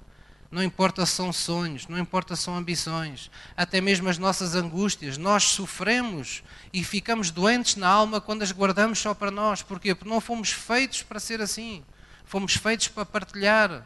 Não importa se são sonhos, não importa se são ambições, até mesmo as nossas angústias. Nós sofremos e ficamos doentes na alma quando as guardamos só para nós. Porquê? Porque não fomos feitos para ser assim. Fomos feitos para partilhar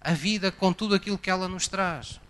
a vida com tudo aquilo que ela nos traz.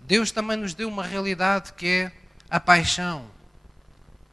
Deus também nos deu uma realidade que é a paixão,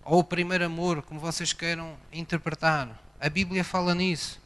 ou o primeiro amor, como vocês queiram interpretar. A Bíblia fala nisso.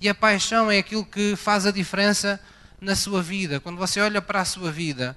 E a paixão é aquilo que faz a diferença na sua vida. Quando você olha para a sua vida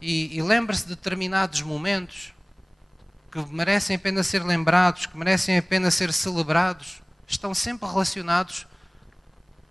e, e lembra-se de determinados momentos, que merecem a pena ser lembrados, que merecem a pena ser celebrados, estão sempre relacionados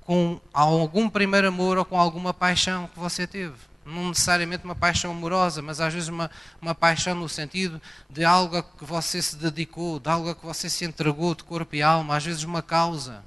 com algum primeiro amor ou com alguma paixão que você teve. Não necessariamente uma paixão amorosa, mas às vezes uma, uma paixão no sentido de algo a que você se dedicou, de algo a que você se entregou de corpo e alma, às vezes uma causa.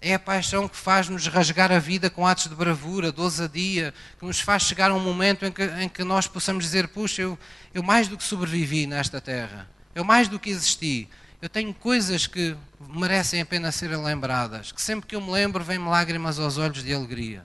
É a paixão que faz-nos rasgar a vida com atos de bravura, de ousadia, que nos faz chegar a um momento em que, em que nós possamos dizer: Puxa, eu, eu mais do que sobrevivi nesta terra, eu mais do que existi, eu tenho coisas que merecem a pena serem lembradas, que sempre que eu me lembro vem-me lágrimas aos olhos de alegria.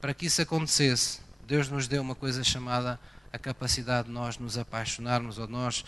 Para que isso acontecesse, Deus nos deu uma coisa chamada a capacidade de nós nos apaixonarmos ou de nós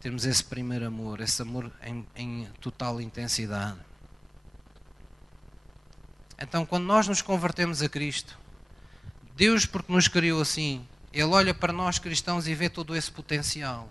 termos esse primeiro amor, esse amor em, em total intensidade. Então, quando nós nos convertemos a Cristo, Deus, porque nos criou assim, Ele olha para nós cristãos e vê todo esse potencial.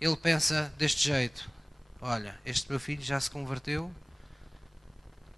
Ele pensa deste jeito: olha, este meu filho já se converteu,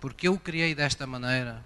porque eu o criei desta maneira,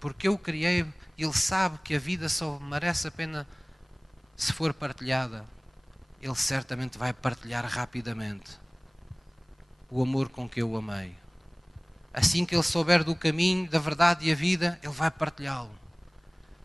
porque eu o criei, ele sabe que a vida só merece a pena se for partilhada. Ele certamente vai partilhar rapidamente o amor com que eu o amei. Assim que ele souber do caminho, da verdade e a vida, ele vai partilhá-lo.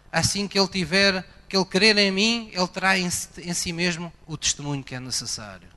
Assim que ele tiver, que ele crer em mim, ele terá em, si mesmo o testemunho que é necessário.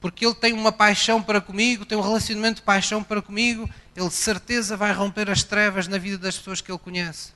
Porque ele tem uma paixão para comigo, tem um relacionamento de paixão para comigo, ele de certeza vai romper as trevas na vida das pessoas que ele conhece.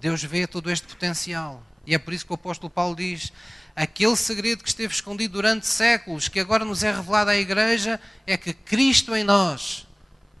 Deus vê todo este potencial. E é por isso que o apóstolo Paulo diz: aquele segredo que esteve escondido durante séculos, que agora nos é revelado à igreja, é que Cristo em nós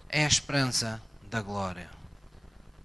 é a esperança da glória.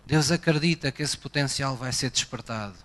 Deus acredita que esse potencial vai ser despertado.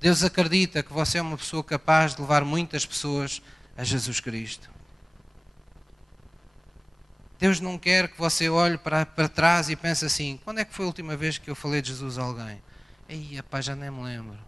Deus acredita que você é uma pessoa capaz de levar muitas pessoas a Jesus Cristo. Deus não quer que você olhe para, para trás e pense assim: quando é que foi a última vez que eu falei de Jesus a alguém? Ei, rapaz, já nem me lembro.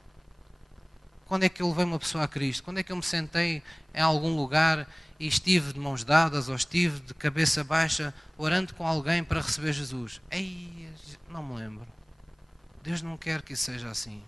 Quando é que eu levei uma pessoa a Cristo? Quando é que eu me sentei em algum lugar e estive de mãos dadas ou estive de cabeça baixa orando com alguém para receber Jesus? Ei, não me lembro. Deus não quer que isso seja assim.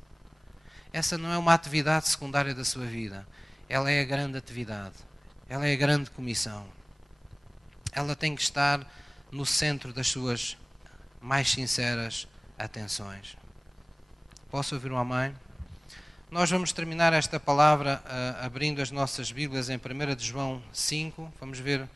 Essa não é uma atividade secundária da sua vida. Ela é a grande atividade. Ela é a grande comissão. Ela tem que estar no centro das suas mais sinceras atenções. Posso ouvir uma mãe? Nós vamos terminar esta palavra uh, abrindo as nossas Bíblias em 1 de João 5. Vamos ver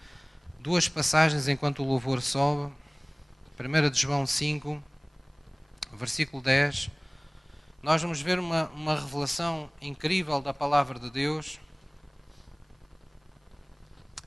duas passagens enquanto o louvor sobe. 1 de João 5, versículo 10. Nós vamos ver uma, uma revelação incrível da palavra de Deus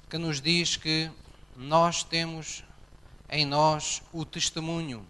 que nos diz que nós temos em nós o testemunho.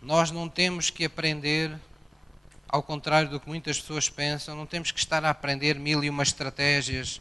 Nós não temos que aprender, ao contrário do que muitas pessoas pensam, não temos que estar a aprender mil e uma estratégias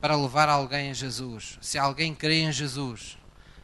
para levar alguém a Jesus. Se alguém crê em Jesus,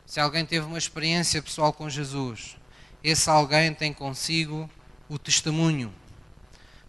se alguém teve uma experiência pessoal com Jesus, esse alguém tem consigo o testemunho.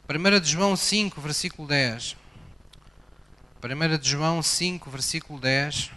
1 de João 5, versículo 10. 1 de João 5, versículo 10.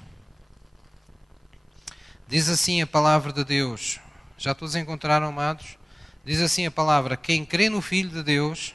Diz assim a palavra de Deus. Já todos encontraram, amados? Diz assim a palavra: Quem crê no Filho de Deus,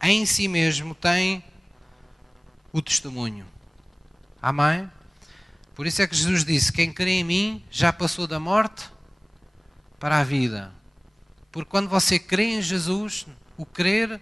em si mesmo tem o testemunho. Amém? Por isso é que Jesus disse: Quem crê em mim já passou da morte para a vida. Porque quando você crê em Jesus, o crer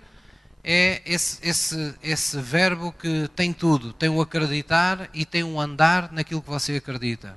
é esse, esse, esse verbo que tem tudo: tem o acreditar e tem o andar naquilo que você acredita.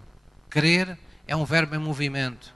Crer é um verbo em movimento,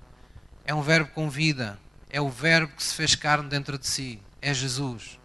é um verbo com vida, é o verbo que se fez carne dentro de si, é Jesus.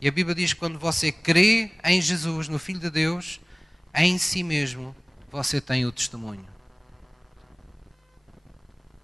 E a Bíblia diz que quando você crê em Jesus, no Filho de Deus, em si mesmo, você tem o testemunho.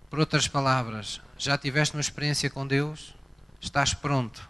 Por outras palavras, já tiveste uma experiência com Deus? Estás pronto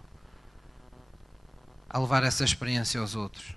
a levar essa experiência aos outros.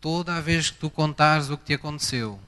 Toda a vez que tu contares o que te aconteceu,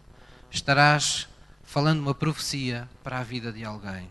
estarás falando uma profecia para a vida de alguém.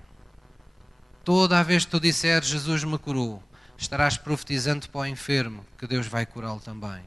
Toda a vez que tu disseres Jesus me curou, estarás profetizando para o enfermo que Deus vai curá-lo também.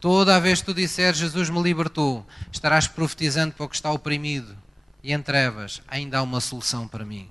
Toda a vez que tu disseres Jesus me libertou, estarás profetizando para o que está oprimido e em trevas, ainda há uma solução para mim.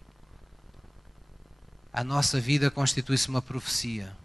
A nossa vida constitui-se uma profecia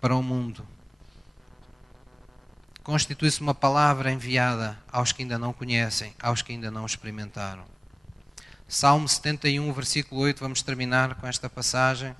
para o mundo constitui-se uma palavra enviada aos que ainda não conhecem, aos que ainda não experimentaram. Salmo 71, versículo 8, vamos terminar com esta passagem.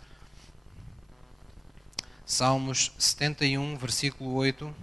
Salmos 71, versículo 8.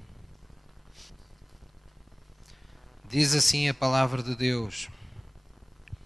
Diz assim a palavra de Deus: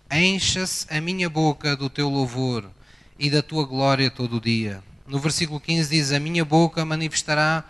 Encha-se a minha boca do teu louvor e da tua glória todo o dia. No versículo 15 diz: A minha boca manifestará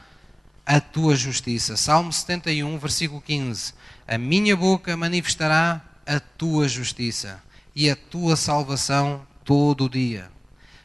a tua justiça. Salmo 71, versículo 15. A minha boca manifestará a tua justiça e a tua salvação todo o dia,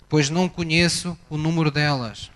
pois não conheço o número delas.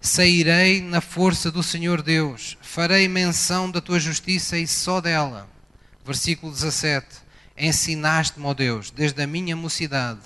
Sairei na força do Senhor Deus, farei menção da tua justiça e só dela. Versículo 17. Ensinaste-me, ó Deus, desde a minha mocidade,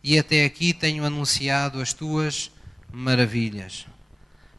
e até aqui tenho anunciado as tuas maravilhas.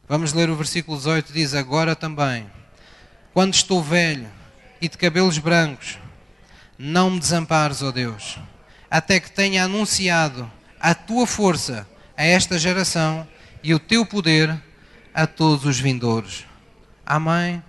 Vamos ler o versículo 18, diz: Agora também, quando estou velho e de cabelos brancos, não me desampares, ó Deus, até que tenha anunciado a tua força a esta geração e o teu poder a todos os vindouros. Amém?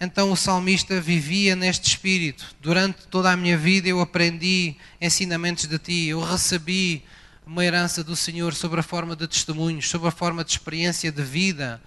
Então o salmista vivia neste espírito. Durante toda a minha vida eu aprendi ensinamentos de ti, eu recebi uma herança do Senhor sobre a forma de testemunhos, sobre a forma de experiência de vida,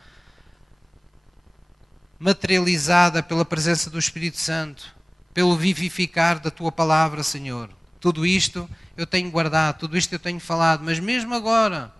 materializada pela presença do Espírito Santo, pelo vivificar da tua palavra, Senhor. Tudo isto eu tenho guardado, tudo isto eu tenho falado, mas mesmo agora,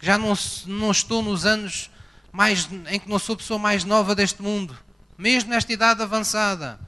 já não, não estou nos anos mais, em que não sou pessoa mais nova deste mundo, mesmo nesta idade avançada,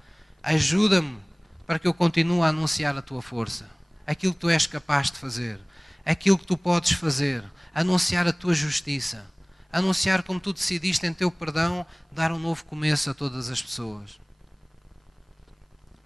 ajuda-me para que eu continue a anunciar a tua força, aquilo que tu és capaz de fazer aquilo que tu podes fazer, anunciar a tua justiça, anunciar como tu decidiste em teu perdão dar um novo começo a todas as pessoas.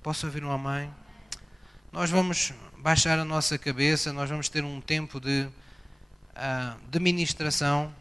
Posso ouvir um amém? Nós vamos baixar a nossa cabeça, nós vamos ter um tempo de, uh, de ministração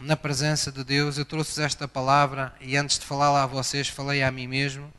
na presença de Deus. Eu trouxe esta palavra e antes de falar lá a vocês, falei a mim mesmo.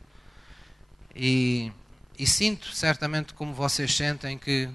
E e sinto certamente como vocês sentem que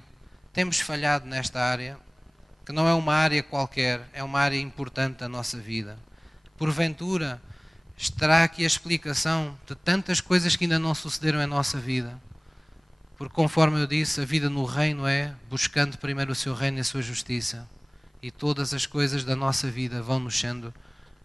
temos falhado nesta área, que não é uma área qualquer, é uma área importante da nossa vida. Porventura, estará aqui a explicação de tantas coisas que ainda não sucederam em nossa vida. Porque, conforme eu disse, a vida no reino é buscando primeiro o seu reino e a sua justiça. E todas as coisas da nossa vida vão nos sendo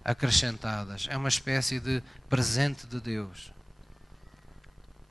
acrescentadas. É uma espécie de presente de Deus.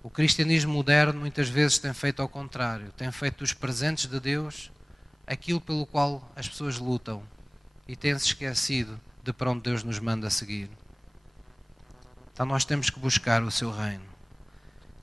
O cristianismo moderno muitas vezes tem feito ao contrário, tem feito dos presentes de Deus aquilo pelo qual as pessoas lutam e tem-se esquecido de para onde Deus nos manda seguir. Então nós temos que buscar o seu reino.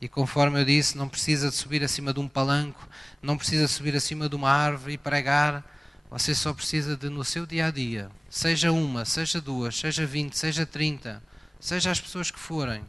E conforme eu disse, não precisa de subir acima de um palanco, não precisa subir acima de uma árvore e pregar. Você só precisa de, no seu dia a dia, seja uma, seja duas, seja vinte, seja trinta, seja as pessoas que forem,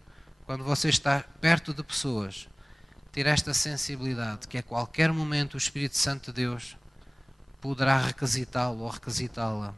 quando você está perto de pessoas, ter esta sensibilidade que a qualquer momento o Espírito Santo de Deus poderá requisitá-lo ou requisitá-la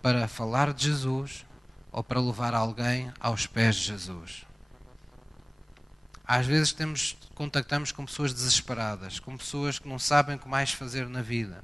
para falar de Jesus ou para levar alguém aos pés de Jesus. Às vezes temos, contactamos com pessoas desesperadas, com pessoas que não sabem o que mais fazer na vida.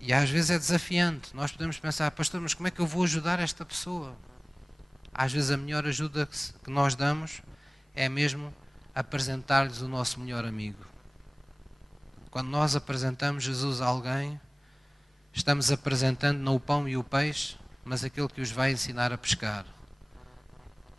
E às vezes é desafiante. Nós podemos pensar, pastor, mas como é que eu vou ajudar esta pessoa? Às vezes a melhor ajuda que nós damos é mesmo apresentar-lhes o nosso melhor amigo. Quando nós apresentamos Jesus a alguém, estamos apresentando não o pão e o peixe, mas aquele que os vai ensinar a pescar.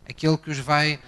Aquele que os vai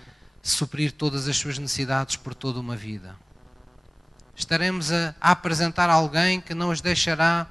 suprir todas as suas necessidades por toda uma vida. Estaremos a, apresentar alguém que não os deixará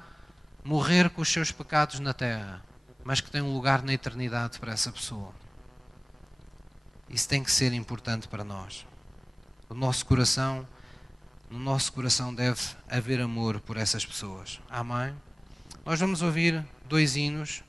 morrer com os seus pecados na terra, mas que tem um lugar na eternidade para essa pessoa. Isso tem que ser importante para nós. O nosso coração, no nosso coração deve haver amor por essas pessoas. Amém? Nós vamos ouvir dois hinos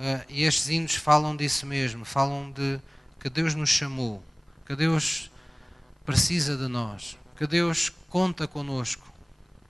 uh, e estes hinos falam disso mesmo, falam de que Deus nos chamou, que Deus precisa de nós, que Deus conta conosco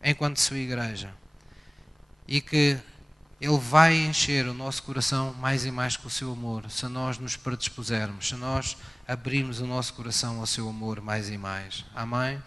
enquanto sua igreja e que Ele vai encher o nosso coração mais e mais com o seu amor, se nós nos predispusermos, se nós abrirmos o nosso coração ao seu amor mais e mais. Amém?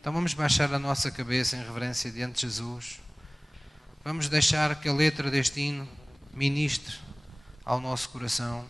Então vamos baixar a nossa cabeça em reverência diante de Jesus. Vamos deixar que a letra deste hino ministre ao nosso coração.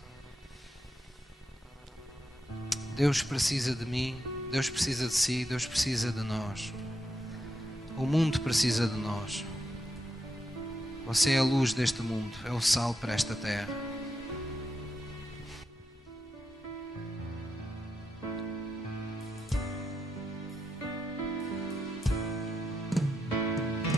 Deus precisa de mim, Deus precisa de si, Deus precisa de nós. O mundo precisa de nós. Você é a luz deste mundo, é o sal para esta terra.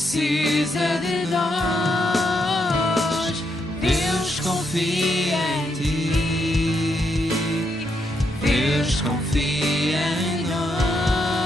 Precisa de nós. Deus confia em ti. Deus confia em nós.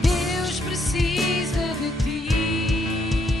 Deus precisa de ti.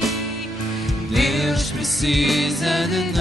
Deus precisa de nós.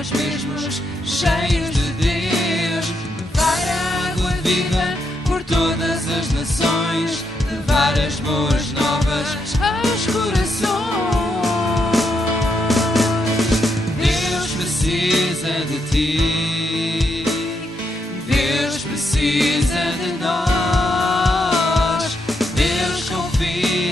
Nós mesmos, cheios de Deus. Levar água viva por todas as nações, levar as boas novas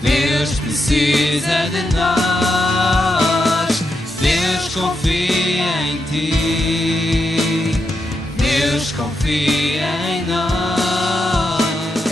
Deus precisa de nós. Deus confia em ti. Deus confia em nós.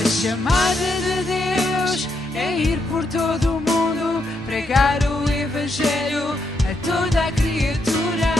A chamada de Deus é ir por todo o mundo, pregar o Evangelho a toda a criatura.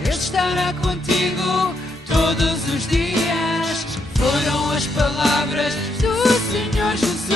Ele estará contigo todos os dias. Foram as palavras do Senhor Jesus.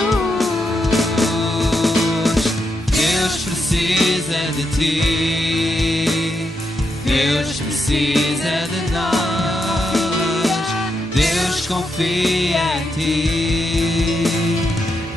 Deus precisa de ti. Deus precisa de nós. confia em ti.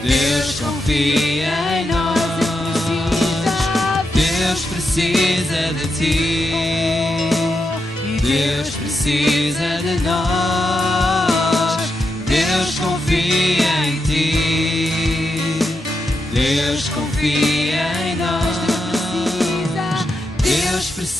Deus confia em nós. Deus precisa de ti. Deus precisa de nós.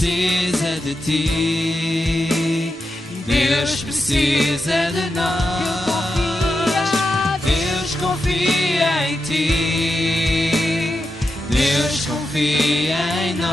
Precisa de ti. Deus precisa de nós. Deus confia em ti. Deus confia em nós.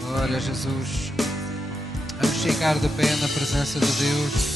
Glória a Jesus. Vamos chegar de pé na presença de Deus.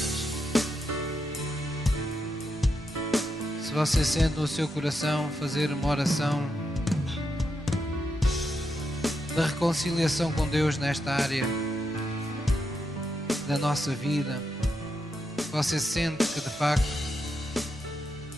Você sente no seu coração fazer uma oração de reconciliação com Deus nesta área da nossa vida, você sente que de facto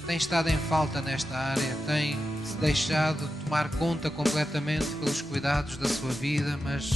tem estado em falta nesta área, tem se deixado tomar conta completamente pelos cuidados da sua vida, mas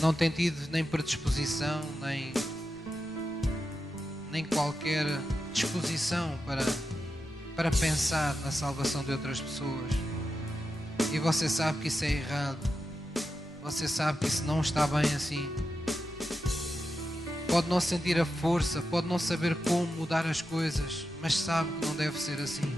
não tem tido nem predisposição, nem, nem qualquer disposição para, para pensar na salvação de outras pessoas. E você sabe que isso é errado. Você sabe que isso não está bem assim. Pode não sentir a força, pode não saber como mudar as coisas, mas sabe que não deve ser assim.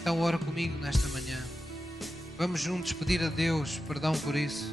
Então, ora comigo nesta manhã. Vamos juntos pedir a Deus perdão por isso.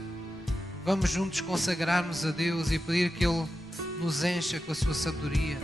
Vamos juntos consagrar-nos a Deus e pedir que Ele nos encha com a sua sabedoria,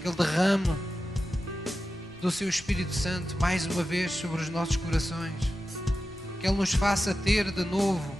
que Ele derrame do seu Espírito Santo mais uma vez sobre os nossos corações, que Ele nos faça ter de novo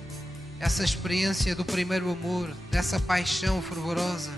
essa experiência do primeiro amor, dessa paixão fervorosa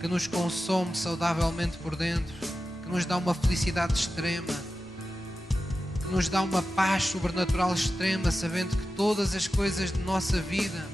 que nos consome saudavelmente por dentro, que nos dá uma felicidade extrema, que nos dá uma paz sobrenatural extrema, sabendo que todas as coisas de nossa vida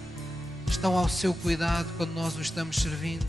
estão ao seu cuidado quando nós o estamos servindo.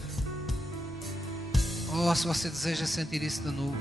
Oh, se você deseja sentir isso de novo,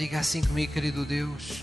diga assim comigo, querido Deus,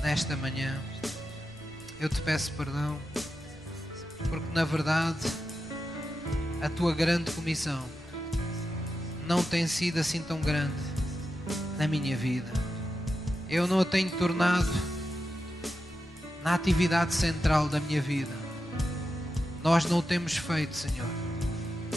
nesta manhã eu te peço perdão, porque na verdade a tua grande comissão não tem sido assim tão grande na minha vida. Eu não a tenho tornado na atividade central da minha vida. Nós não o temos feito, Senhor,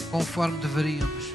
conforme deveríamos.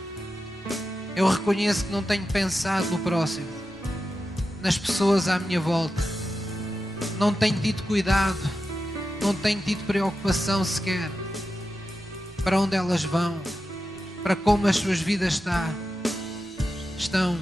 Eu reconheço que não tenho pensado no próximo, nas pessoas à minha volta. Não tenho tido cuidado não tenho tido preocupação sequer para onde elas vão, para como as suas vidas está, estão.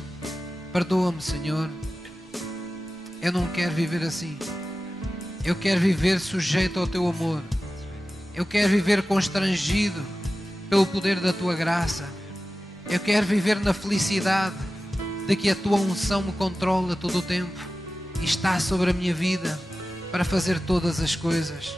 Perdoa-me, Senhor. Eu não quero viver assim. Eu quero viver sujeito ao teu amor. Eu quero viver constrangido pelo poder da tua graça. Eu quero viver na felicidade de que a tua unção me controla todo o tempo e está sobre a minha vida para fazer todas as coisas.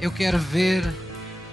Eu quero ver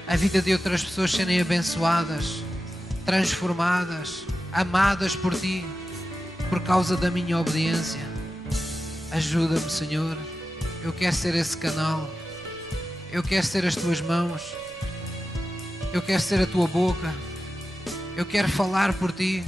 a vida de outras pessoas serem abençoadas, transformadas, amadas por ti, por causa da minha obediência. Ajuda-me, Senhor. Eu quero ser esse canal. Eu quero ser as tuas mãos. Eu quero ser a tua boca. Eu quero falar por ti.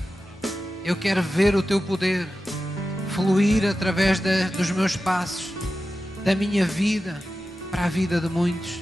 Eu quero ver o teu poder fluir através de, dos meus passos da minha vida para a vida de muitos.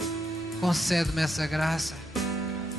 Concede-me essa graça.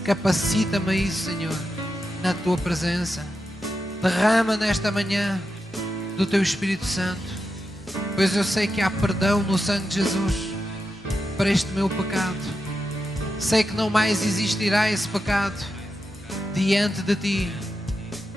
Capacita-me a isso, Senhor, na tua presença. Derrama nesta manhã do teu Espírito Santo, pois eu sei que há perdão no sangue de Jesus para este meu pecado. Sei que não mais existirá esse pecado diante de ti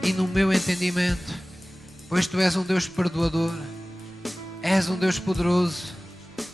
e no meu entendimento, pois tu és um Deus perdoador, és um Deus poderoso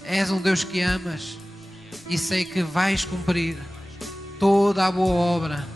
És um Deus que amas e sei que vais cumprir toda a boa obra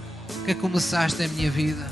que começaste em minha vida.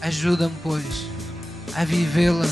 Ajuda-me, pois, a vivê-la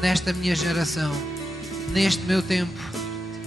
nesta minha geração, neste meu tempo.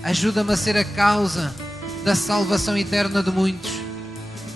Ajuda-me a ser a causa da salvação eterna de muitos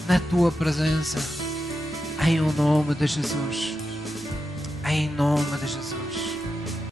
na tua presença. Em o nome de Jesus. Em nome de Jesus.